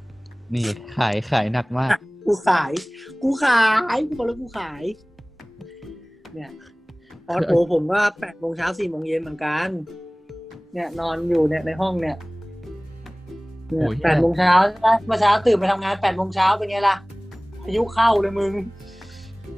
นี่ขายขายหนักมาก กูขาย กูขายกูบอกแล้วกูขาย เนี่ยออโถผมก็แปดโมงเช้าสี่โมงเย็นเหมือนกัน เนี่ยนอนอยู่เนี่ยในห้องเนี่ยเนี่ยโอ้ยแปดโมงเช้าใช่ไหมเมื่อเช้าตื่นไปทำงานแปดโมงเช้าเป็นไงล่ะพายุเข้าเลยมึง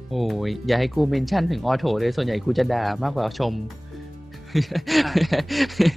โอ้ยอย่าให้กูเมนชั่นถึงออโถเลยส่วนใหญ่กูจะด่ามากกว่าชม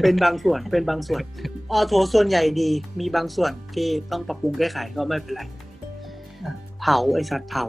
เป็นบางส่วนเป็นบางส่วน ออโถส่วนใหญ่ดี มีบางส่วนที่ต้องปรับปรุงแก้ไขก็ไม่เป็นไรอะเผาไอสัตว์เผา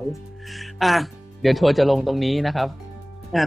อะเดี๋ยวทัวร์จะลงตรงนี้นะครับอะ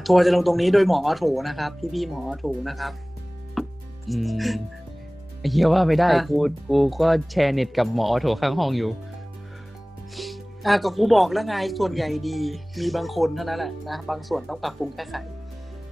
ทัวร์จะลงตรงนี้โดยหมอออโถนะครับ พี่ๆหมอออโถนะครับ อืมไอ้เฮียว่าไม่ได้อะกูกูก็แชร์เน็ตกับหมอออโถข้างห้องอยู่ อะก็กูบอกแล้วไงส่วนใหญ่ดี มีบางคนเท่านั้นแหละนะบางส่วนต้องปรับปรุงแก้ไข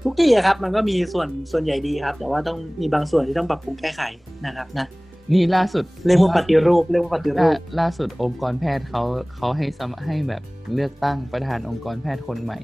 ทุกที่อะครับ มันก็มีส่วนส่วนใหญ่ดีครับ แต่ว่าต้องมีบางส่วนที่ต้องปรับปรุงแก้ไขนะครับนะนี่ล่าสุดเรียกว่าปฏิรูปเรียกว่าปฏิรูล่าปล่าสุดองค์กรแพทย์เขาเขาให้สมให้แบบเลือกตั้งประธานองค์กรแพทย์คนใหม่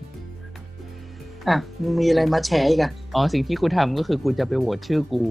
อะมีอะไรมาแฉอีกอะอ๋อสิ่งที่กูทำก็คือกูจะไปโหวตชื่อกู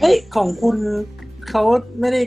เฮ้ยของคุณเขาไม่ได้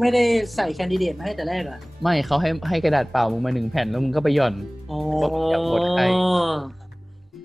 ไม่ได้ใส่แคนดิเดตมาให้แต่แรกอะไม่เขาให้ให้กระดาษเปล่ามึงมาหนึ่งแผ่นแล้วมึงก็ไปหย่อนอ๋อว่าผมอยากโหวตใคร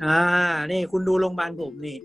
อ่านี่คุณดูโรงพยาบาลผมนี่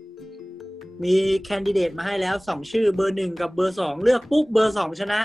มีแคนดิเดตมาให้แล้วสองชื่อเบอร์หนึ่งกับเบอร์สองเลือกปุ๊บเบอร์สองชนะ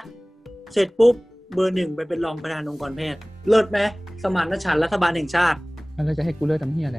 เสร็จปุ๊บ เบอร์หนึ่งไปเป็นรองประธานองค์กรแพทย์ เลิศไหมสมานฉันท์รัฐบาลแห่งชาติแล้วจะให้กูเลือกทำเหี้ยอะไร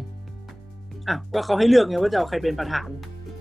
อะก็เขาให้เลือกไงว่าจะเอาใครเป็นประธาน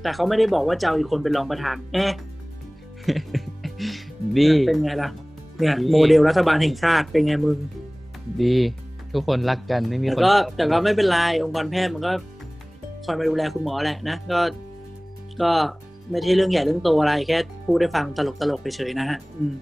แต่เขาไม่ได้บอกว่าจะเอาอีกคนเป็นรองประธานแอะดีเป็นไงล่ะ เนี่ยดีโมเดลรัฐบาลแห่งชาติเป็นไงมึง ดี ทุกคนรักกันไม่มีแต่คนก็แต่ก็ไม่เป็นไรองค์กรแพทย์มันก็คอยมาดูแลคุณหมอแหละนะก็ก็ไม่ใช่เรื่องใหญ่เรื่องโตอะไรแค่พูดได้ฟังตลกตลกๆเฉยๆนะฮะ อืม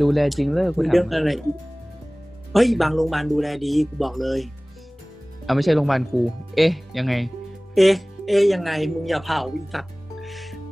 ดูแลจริงเลิกกูมีถาเรื่องมอะไรอีกเฮ้ยบางโรงพยาบาลดูแลดีกูบอกเลยอะไม่ใช่โรงพยาบาลกูเอ๊ะ ยังไง เอ๊ะ เอ๊ะยังไงมึงอย่าเผาอีสัตว์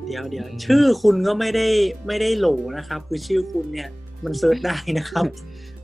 เดี๋ยวเดี๋ยวอืมชื่อคุณก็ไม่ได้ไม่ได้โหลนะครับ คือชื่อคุณเนี่ย มันเซิร์ชได้นะครับ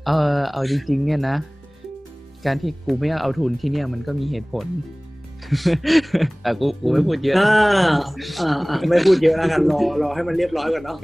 เออเอาจริง ๆ เนี่ยนะ การที่กูไม่เอาทุนที่เนี่ยมันก็มีเหตุผลแต่กูกูไม่พูดเยอะอ่าอ่าอ่าไม่พูดเยอะแล้วกันรอรอให้มันเรียบร้อยก่อนเนาะ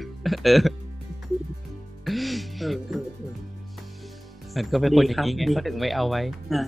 มันก็เป็นคนอย่างนี้ไงดีครับเขาถึงไม่เอาไว้อ่า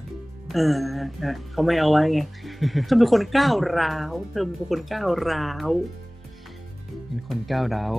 เอออ่าเขาไม่เอาไว้ไงเธอเป็นคนก้าวร้าวเธอเป็นคนก้าวร้าวเป็นคนก้าวร้าว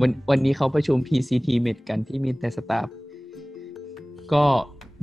วันวันนี้เขาประชุม PCT Med กันที่มีแต่สตาฟก็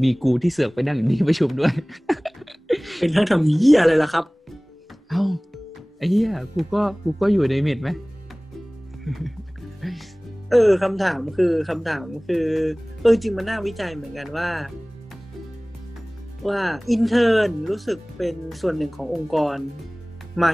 มีกูที่เสือกไปนั่งอยู่ที่ประชุมด้วย เป็นทั้งทำเหี้ยอะไรล่ะครับ เอ้าไอ้เหี้ยกูก็กูก็อยู่ในเมดไหม เออคำถามคือคำถามคือเออจริงมันน่าวิจัยเหมือนกันว่า ว่าอินเทอร์นรู้สึกเป็นส่วนหนึ่งขององค์กรไหม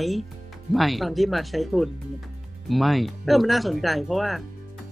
ไม่ตอนที่มาใช้ทุน ไม่เออมันน่าสนใจ เพราะว่า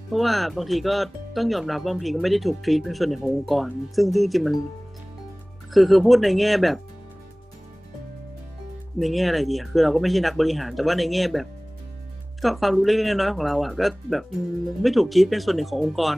เพราะว่าบางทีก็ต้องยอมรับว่าบางทีก็ไม่ได้ถูกทรีตเป็นส่วนหนึ่งขององค์กรซึ่งซึ่งจริงๆมัน คือคือพูดในแง่แบบ ในแง่อะไรดีอะคือเราก็ไม่ใช่นักบริหาร แต่ว่าในแง่แบบ ก็ความรู้เล็กๆน้อยๆของเราอะก็แบบอืมมึงไม่ถูกคิดเป็นส่วนหนึ่งขององค์กร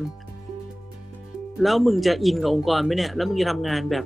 แล้วมึงจะอินกับองค์กรไหมเนี่ย แล้วมึงจะทำงานแบบ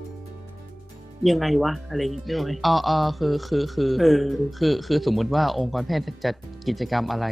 ยังไงวะอะไรอย่างเงี้ยได้ไหมอ๋ออ๋อคือคือคือเออคือคือสมมุติว่าองค์กรแพทย์จัดกิจกรรมอะไร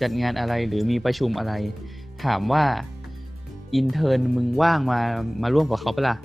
จัดงานอะไรหรือมีประชุมอะไร ถามว่า intern มึงว่างมามาร่วมกับเขาปะล่ะ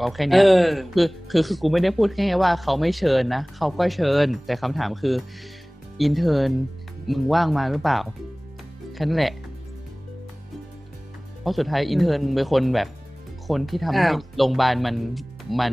เอาแค่เอเนี้ยอคือคือคือกูไม่ได้พูดแค่ว่าเขาไม่เชิญนะเขาก็เชิญ แต่คำถามคือ intern มึงว่างมาหรือเปล่า แค่นั้นแหละ เพราะสุดท้าย intern เป็นคนแบบคนที่ทำให้อ้าวโรงพยาบาลมันมัน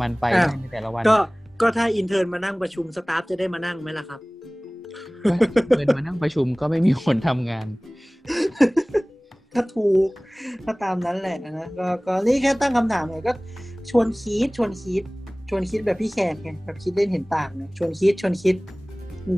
มันไปอ้าวได้ในแต่ละวัน ก็ก็ถ้า intern มานั่งประชุม staff จะได้มานั่งไหมล่ะครับก็เดินมานั่งประชุมก็ไม่มีคนทำงานก็ถูกก็ตามนั้นแหละนะก็ก็นี่แค่ตั้งคำถามไงก็ ชวนคิดชวนคิด ชวนคิดแบบพี่แขกไงแบบคิดเล่นเห็นต่างไงชวนคิดชวนคิด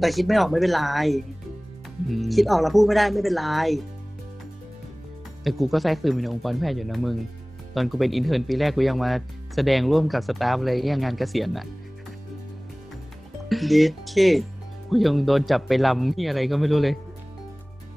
แต่คิดไม่ออกไม่เป็นไรอืมคิดออกแล้วพูดไม่ได้ไม่เป็นไรแต่กูก็แทรกซึมอยู่ในองค์กรแพทย์อยู่นะมึง ตอนกูเป็น intern ปีแรกกูยังมาแสดงร่วมกับ staff เลยยังงานเกษียณอะเดทเคกูยังโดนจับไปรำที่อะไรก็ไม่รู้เลย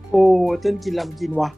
โอ้เต้นกินลำกินวะ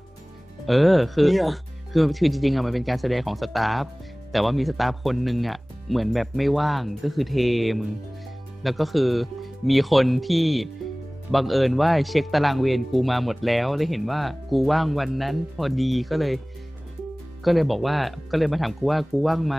เออ คือเนี่ยเหรอคือคือจริงๆอะมันเป็นการแสดงของ staff แต่ว่ามี staff คนหนึ่งอะเหมือนแบบไม่ว่างก็คือเทมึง แล้วก็คือ มีคนที่บังเอิญว่าเช็คตารางเวรกูมาหมดแล้วเลยเห็นว่ากูว่างวันนั้นพอดีก็เลย ก็เลยบอกว่าก็เลยมาถามกูว่ากูว่างไหม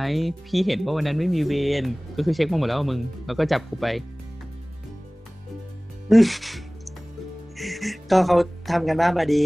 พี่เห็นว่าวันนั้นไม่มีเวรก็คือเช็คมาหมดแล้วว่ามึง แล้วก็จับกูไป ก็เขาทำกันบ้านมาดี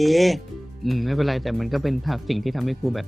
อืมไม่เป็นไรแต่มันก็เป็นสิ่งที่ทำให้กูแบบ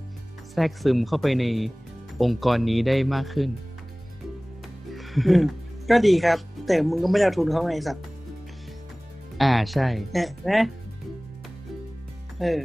แทรกซึมเข้าไปในองค์กรนี้ได้มากขึ้นอืมก็ดีครับ แต่มึงก็ไม่ได้เอาทุนเขาไงไอ้สัตว์อ่าใช่เนี่ยนะเออ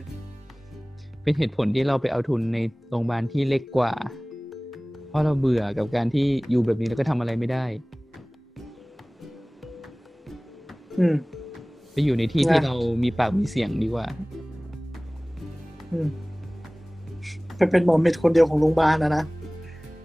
เป็นเหตุผลที่เราไปเอาทุนในโรงพยาบาลที่เล็กกว่า เพราะเราเบื่อกับการที่อยู่แบบนี้แล้วก็ทำอะไรไม่ได้ อืม ไปอยู่ในที่ที่นะเรามีปากมีเสียงดีกว่า อืมไปเป็นหมอเม็ดคนเดียวของโรงพยาบาลนะนะ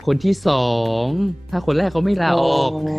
คนที่สอง ถ้าคนแรกเขาไม่ลาออกโอ้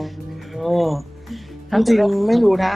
จริงๆไม่รู้นะ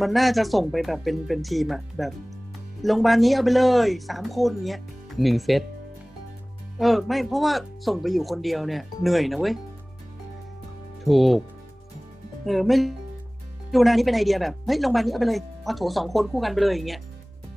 มันน่าจะส่งไปแบบเป็นเป็นทีมอะแบบโรงพยาบาลนี้เอาไปเลยสามคนเงี้ยหนึ่งเซตเออ ไม่เพราะว่าส่งไปอยู่คนเดียวเนี่ย เหนื่อยนะเว้ย ถูก เออไม่ดูนะนี่เป็นไอเดียแบบเฮ้ยโรงพยาบาลนี้เอาไปเลยเอาโถสองคนคู่กันไปเลยอย่างเงี้ย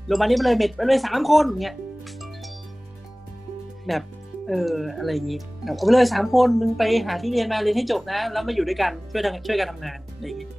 โรงพยาบาลนี้ไปเลยเม็ดไปเลยสามคนอย่างเงี้ยแบบ เอออะไรอย่างงี้แบบเอาไปเลยสามคนมึงไปหาที่เรียนมาเรียนให้จบนะ แล้วมาอยู่ด้วยกันช่วยทำช่วยกันทำงานอะไรอย่างงี้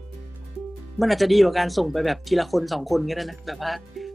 มันอาจจะดีกว่าการส่งไปแบบทีละคนสองคนก็ได้นะแบบว่า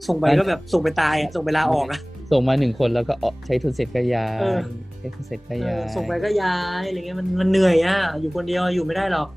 ส่งไปก็แบบส่งไปตายอะส่งไปลาออกอะส่งมาหนึ่งคนแล้วก็ออกใช้ทุนเสร็จก็ย้ายเออใช้ทุนเสร็จก็เอย้าอยส่งไปก็ย้ายอะไรเงี้ยมันมันเหนื่อยอะอยู่คนเดียวอยู่ไม่ได้หรอก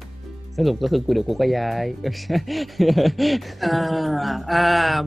สรุปก็คือกูเดี๋ยวกูก็ย้ายอ่าอ่า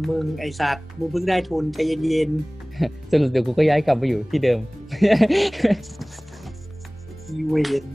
มึงไอสัตว์มึงเพิ่งได้ทุนใจเย็น สรุปเดี๋ยวกูก็ย้ายกลับมาอยู่ที่เดิมๆอีเวน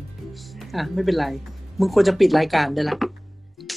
อะไม่เป็นไร มึงควรจะปิดรายการได้ละ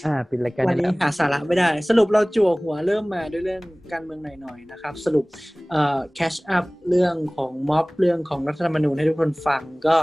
อ่าเป็นรายการวันนี้แล้วหาสาระไม่ได้ สรุปเราจั่วหัวเริ่มมาด้วยเรื่องการเมืองหน่อยๆนะครับ สรุปเอ่อแคชอัพเรื่องของม็อบเรื่องของรัฐธรรมนูญให้ทุกคนฟังก็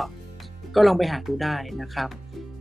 ก็ลองไปหาดูได้นะครับ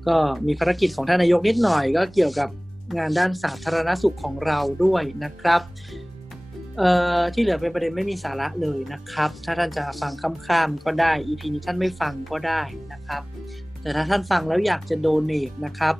ก็มีภารกิจของท่านนายกนิดหน่อย ก็เกี่ยวกับงานด้านสาธารณสุขของเราด้วยนะครับ เอ่อที่เหลือเป็นประเด็นไม่มีสาระเลยนะครับ ถ้าท่านจะฟังข้ามๆก็ได้ EP นี้ท่านไม่ฟังก็ได้นะครับ แต่ถ้าท่านฟังแล้วอยากจะโดเน a นะครับ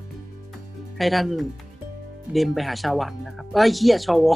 ให้ท่านเดมไปหาชาววันนะครับเอ้ยเฮียชว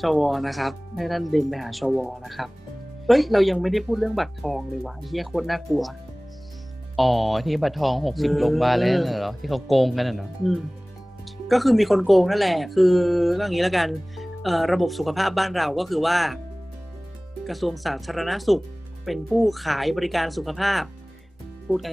ชวนะครับ ให้ท่านเดมไปหาชวนะครับเอ้ยเรายังไม่ได้พูดเรื่องบัตรทองเลยว่ะเฮียโคตรน่ากลัว อ๋อที่บัตรทองหกสิบเออโรงพยาบาลแล้วน่ะเหรอที่เขาโกงกันน่ะเนาะอืมก็คือมีคนโกงนั่นแหละ คือก็อย่างนี้แล้วกันเอ่อ ระบบสุขภาพบ้านเราก็คือว่า กระทรวงสาธารณสุขเป็นผู้ขายบริการสุขภาพ พูดกัน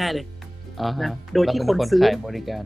ง่ายๆเลยอ่าฮะนะโดยที่เราเป็คนซื้อขายบริการ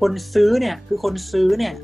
คนซื้อเนี่ย คือคนซื้อเนี่ย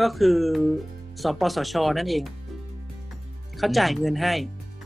ก็คือสปสช นั่นเอง เขาจ่ายเงินให้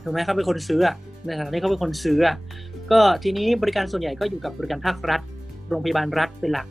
ถูกไหมเขาเป็นคนซื้ออะในฐานะที่เขาเป็นคนซื้ออะก็ทีนี้บริการส่วนใหญ่ก็อยู่กับบริการภาครัฐ โรงพยาบาลรัฐเป็นหลัก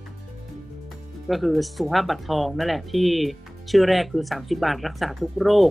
ก็คือสุขภาพบัตรทองนั่นแหละที่ชื่อแรกคือ 30 บาทรักษาทุกโรค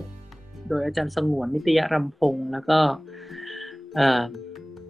โดยอาจารย์สงวนนิตยรำพง แล้วก็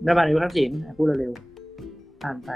รัฐบาลนายกทักษิณอะพูดเร็วๆผ่านไป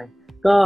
ก็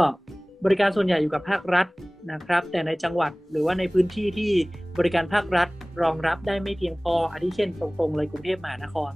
บริการส่วนใหญ่อยู่กับภาครัฐนะครับ แต่ในจังหวัดหรือว่าในพื้นที่ที่บริการภาครัฐรองรับได้ไม่เพียงพออาทิเช่นตรงๆเลยกรุงเทพมหานคร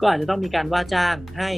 ก็อาจจะต้องมีการว่าจ้างให้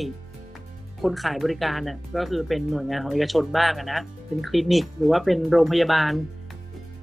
คนขายบริการน่ะก็คือเป็นหน่วยงานของเอกชนบ้างอะนะเป็นคลินิก หรือว่าเป็นโรงพยาบาล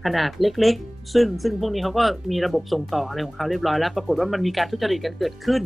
ขนาดเล็ก ๆ ซึ่งซึ่งพวกนี้เขาก็มีระบบส่งต่ออะไรของเขาเรียบร้อยแล้ว ปรากฏว่ามันมีการทุจริตกันเกิดขึ้น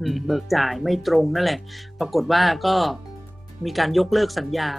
อืมเบิกจ่ายไม่ตรงนั่นแหละ ปรากฏว่าก็มีการยกเลิกสัญญา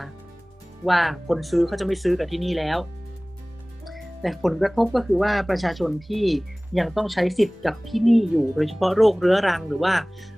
ว่าคนซื้อเขาจะไม่ซื้อกับที่นี่แล้ว แต่ผลกระทบก็คือว่าประชาชนที่ยังต้องใช้สิทธิ์กับที่นี่อยู่ โดยเฉพาะโรคเรื้อรังหรือว่า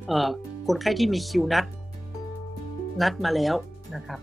เอ่อคนไข้ที่มีคิวนัด นัดมาแล้วนะครับ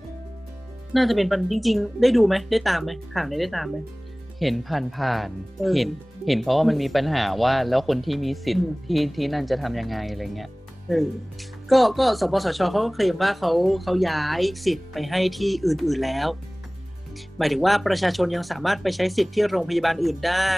น่าจะเป็นปัญจริง ๆ ได้ดูไหมได้ตามไหมห่างไหนได้ตามไหมเห็นผ่านผ่านเออเห็นเห็นเพราะว่ามันมีปัญหาว่าแล้วคนที่มีสิทอืธิ์มที่ที่นั่นจะทำยังไงอะไรเงี้ยเออก็ก็สปสชเขาก็เคลมว่าเขาเขาย้ายสิทธิ์ไปให้ที่อื่นๆแล้ว หมายถึงว่าประชาชนยังสามารถไปใช้สิทธิ์ที่โรงพยาบาลอื่นได้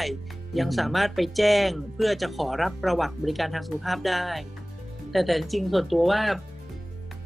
ยังสามารถไปแจ้งเพื่อจะขอรับประวัติบริการทางสุขภาพได้ แต่แต่จริงๆส่วนตัวว่า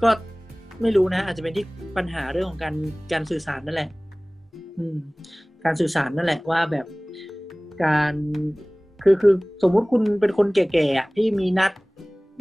ก็ ไม่รู้นะ อาจจะเป็นที่ปัญหาเรื่องของการการสื่อสารนั่นแหละ อืม การสื่อสารนั่นแหละว่าแบบการคือคือสมมุติคุณเป็นคนแก่ๆที่มีนัด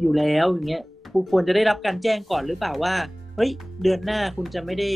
อยู่แล้วอย่างเงี้ยคุณควรจะได้รับการแจ้งก่อนหรือเปล่าว่าเฮ้ยเดือนหน้าคุณจะไม่ได้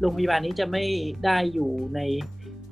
โรงพยาบาลนี้จะไม่ได้อยู่ใน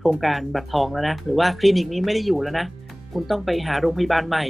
โครงการบัตรทองแล้วนะหรือว่าคลินิกนี้ไม่ได้อยู่แล้วนะคุณต้องไปหาโรงพยาบาลใหม่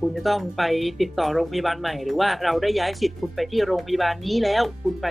คุณจะต้องไปติดต่อโรงพยาบาลใหม่ หรือว่าเราได้ย้ายสิทธิ์คุณไปที่โรงพยาบาลนี้แล้ว คุณไป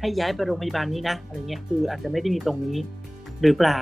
ให้ย้ายไปโรงพยาบาลนี้นะอะไรเงี้ยคืออาจจะไม่ได้มีตรงนี้หรือเปล่า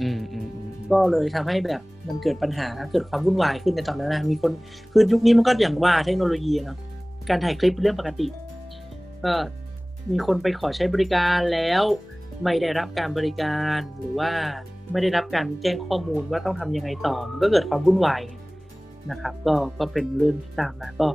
อืมอืมอืมก็เลยทำให้แบบมันเกิดปัญหาเกิดความวุ่นวายขึ้นในตอนนั้นนะมีคนคือยุคนี้มันก็อย่างว่าเทคโนโลยีเนาะการถ่ายคลิปเป็นเรื่องปกติ ก็มีคนไปขอใช้บริการแล้วไม่ได้รับการบริการหรือว่าไม่ได้รับการแจ้งข้อมูลว่าต้องทำยังไงต่อ มันก็เกิดความวุ่นวาย นะครับ ก็ก็เป็นเรื่องที่ตามมาก็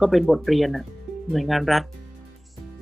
ก็เป็นบทเรียนอะหน่วยงานรัฐ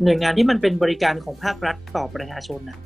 หน่วยงานที่มันเป็นบริการของภาครัฐต่อประชาชนนะ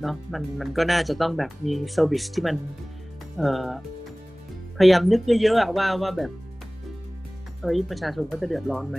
เนาะมันมันก็น่าจะต้องแบบมี service ที่มันเอ่อพยายามนึกเยอะๆว่าว่าแบบเอ้ยประชาชนเขาจะเดือดร้อนไหม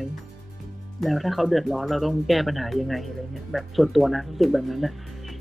แล้วถ้าเขาเดือดร้อนเราต้องแก้ปัญหายังไงอะไรเงี้ยแบบส่วนตัวนะรู้สึกแบบนั้นนะ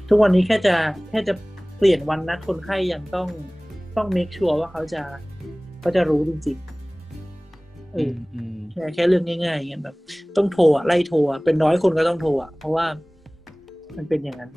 ทุกวันนี้แค่จะแค่จะเปลี่ยนวันนัดคนไข้ยังต้องต้อง make sure ว่าเขาจะ เขาจะรู้จริงๆเออือมอืมแค่แค่เรื่องง่ายๆอย่างเงี้ยแบบ ต้องโทรอะไล่โทรอะเป็นร้อยคนก็ต้องโทรอะเพราะว่ามันเป็นอย่างนั้น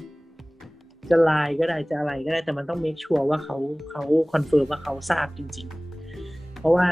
จะไลน์ก็ได้จะอะไรก็ได้แต่มันต้อง make sure ว่าเขาเขา confirm ว่าเขาทราบจริง ๆ เพราะว่า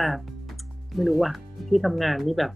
ไม่รู้ว่าที่ทำงานนี่แบบ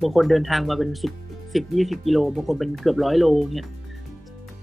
บางคนเดินทางมาเป็นสิบสิบยี่สิบกิโลบางคนเป็นเกือบร้อยโลเนี่ย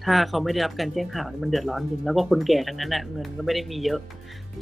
ถ้าเขาไม่ได้รับการแจ้งข่าวมันเดือดร้อนจริงแล้วก็คนแก่ทั้งนั้นอะเงินก็ไม่ได้มีเยอะ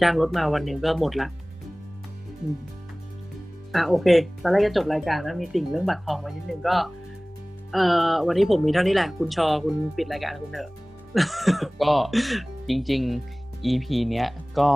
จ้างรถมาวันหนึ่งก็หมดละอะโอเค ตอนแรกจะจบรายการนะมีติ่งเรื่องบัตรทองไว้นิดนึงก็ เอ่อวันนี้ผมมีเท่านี้แหละ คุณชอคุณปิดรายการคุณเถอะก็จริง ๆ EP เนี้ยก็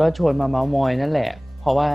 ก็ชวนมาเมาส์มอยนั่นแหละ เพราะว่า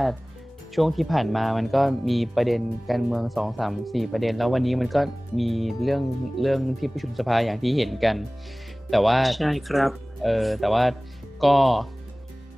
ช่วงที่ผ่านมามันก็มีประเด็นการเมืองสองสามสี่ประเด็น แล้ววันนี้มันก็มีเรื่องเรื่องที่ประชุมสภาอย่างที่เห็นกัน แต่ว่าใช่ครับเออแต่ว่าก็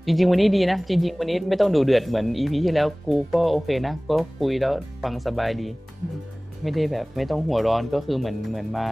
จริง ๆ วันนี้ดีนะ จริง ๆ วันนี้ไม่ต้องดูเดือดเหมือน EP ที่แล้วกูก็โอเคนะ ก็คุยแล้วฟังสบายดีอืมไม่ได้แบบไม่ต้องหัวร้อนก็คือเหมือนเหมือนมา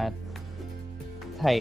ไถ่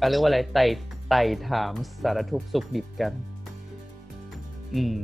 อะไรเรียกว่าอะไรไต่ไต่ถามสารทุกข์สุขดิบกัน อืม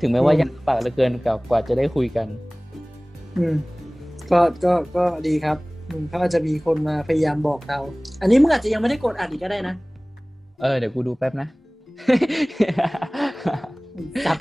ถึงแม้ว่ายังลำบากเหลือเกินกับกว่าจะได้คุยกัน อืม ก็ก็ก็ดีครับอืมเขาอาจจะมีคนมาพยายามบอกเรา อันนี้มึงอาจจะยังไม่ได้กดอัดอีกก็ได้นะ เออเดี๋ยวกูดูแป๊บนะจับ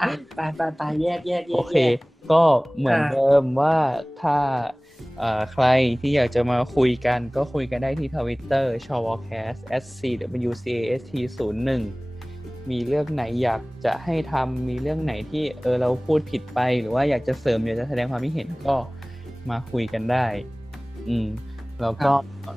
อะไปไปไปแยกแยกแยกโอเคแยกก็เหมือนอ่าเดิมว่าถ้าเอ่อใครที่อยากจะมาคุยกันก็คุยกันได้ที่ทวิตเตอร์ชอวแคส s c w c a s t 0 1 มีเรื่องไหนอยากจะให้ทำมีเรื่องไหนที่เออเราพูดผิดไป หรือว่าอยากจะเสริมอยากจะแสดงความคิดเห็นก็มาคุยกันได้ อืมแล้วก็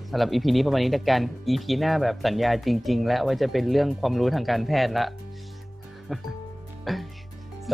สำหรับ EP นี้ประมาณนี้แต่กัน EP หน้าแบบสัญญาจริง ๆ และว่าจะเป็นเรื่องความรู้ทางการแพทย์ละ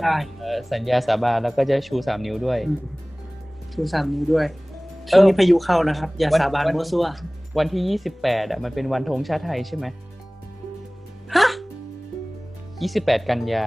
ได้เอ่อสัญญาสาบานแล้วก็จะชูสามนิ้วด้วยอืมชูสามนิ้วด้วยช่วงนี้พายุเข้านะครับ อย่าวันสาบานวันมั่วซั่ว วันที่ยี่สิบแปดอะมันเป็นวันธงชาติไทยใช่ไหมฮะ ยี่สิบแปดกันยา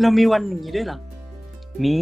เรามีวันอย่างนี้ด้วยเหรอ มี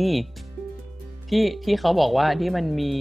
ที่ที่เขาบอกว่าที่มันมี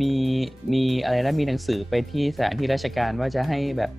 มีมีอะไรนะมีหนังสือไปที่สถานที่ราชการว่าจะให้แบบ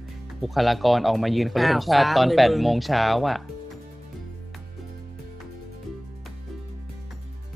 บุคลากรออกมายืนเคารพธงชาติอ้าวตอนค้างเลยแปดมึงโมงเช้าอะ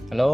ฮัลโหล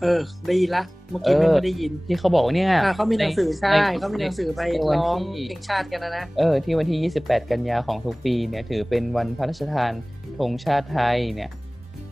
เออ ได้ยินละ เมื่อกี้ไม่เออได้ยิน ที่เขาบอกว่าเนี่ยอ่าเขามีหนังสือใช่ในเขามีหนังสือไปในวันร้องที่เพลงชาติกันนะนะ เออ ที่วันที่ 28 กันยาของทุกปีเนี่ย ถือเป็นวันพระราชทานธงชาติไทยเนี่ย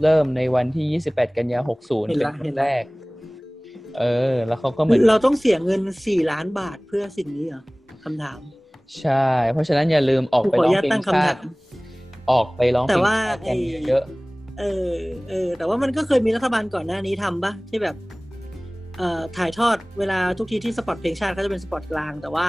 เริ่มในวันที่ 28 กันยา 60เห็นเป็นละวัเห็นนละแรก เออ แล้วเขาก็เหมือน เราต้องเสียเงินสี่ล้านบาทเพื่อสิ่งนี้เหรอคำถาม ใช่ เพราะฉะนั้นอย่าลืมออกกูไปขอร้อองนุญาตเพลตั้งงชาคำถาติมออกไปร้องเพแต่ลงว่าชาติกันไอ้เยอะเออเออแต่ว่ามันก็เคยมีรัฐบาลก่อนหน้านี้ทำปะที่แบบเอ่อ ถ่ายทอดเวลาทุกทีที่ spot เพลงชาติก็จะเป็น spot กลาง แต่ว่า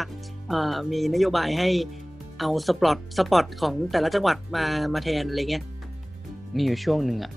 เอ่อมีนโยบายให้เอา spot spot ของแต่ละจังหวัดมามาแทนอะไรเงี้ยมีอยู่ช่วงหนึ่งอะ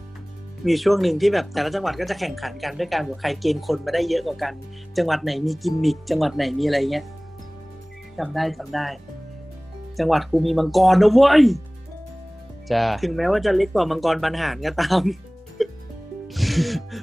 มีช่วงหนึ่งที่แบบแต่ละจังหวัดก็จะแข่งขันกันด้วยการว่าใครเกณฑ์คนมาได้เยอะกว่ากัน จังหวัดไหนมีกิมมิคจังหวัดไหนมีอะไรเงี้ยจำได้จำได้ จังหวัดกูมีมังกรนะเว้ยจะถึงแม้ว่าจะเล็กกว่ามังกรบรรหารก็ตาม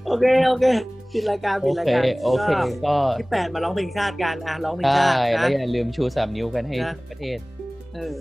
โอเค โอเค ปิดรายการโอปิดรายเคการโอเคก็ที่แปดมาร้องเพลงชาติกันอะร้องเพลงใช่ชาติแล้นะวอย่าลืมชูสามนิ้วกันให้นะทั้งประเทศ เออ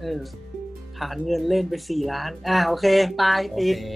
เออฐานเงินเล่นไปสี่ล้าน อะโอเค ไปโอปิดเค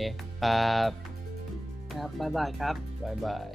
ครับ ครับบ๊ายบายครับบายบาย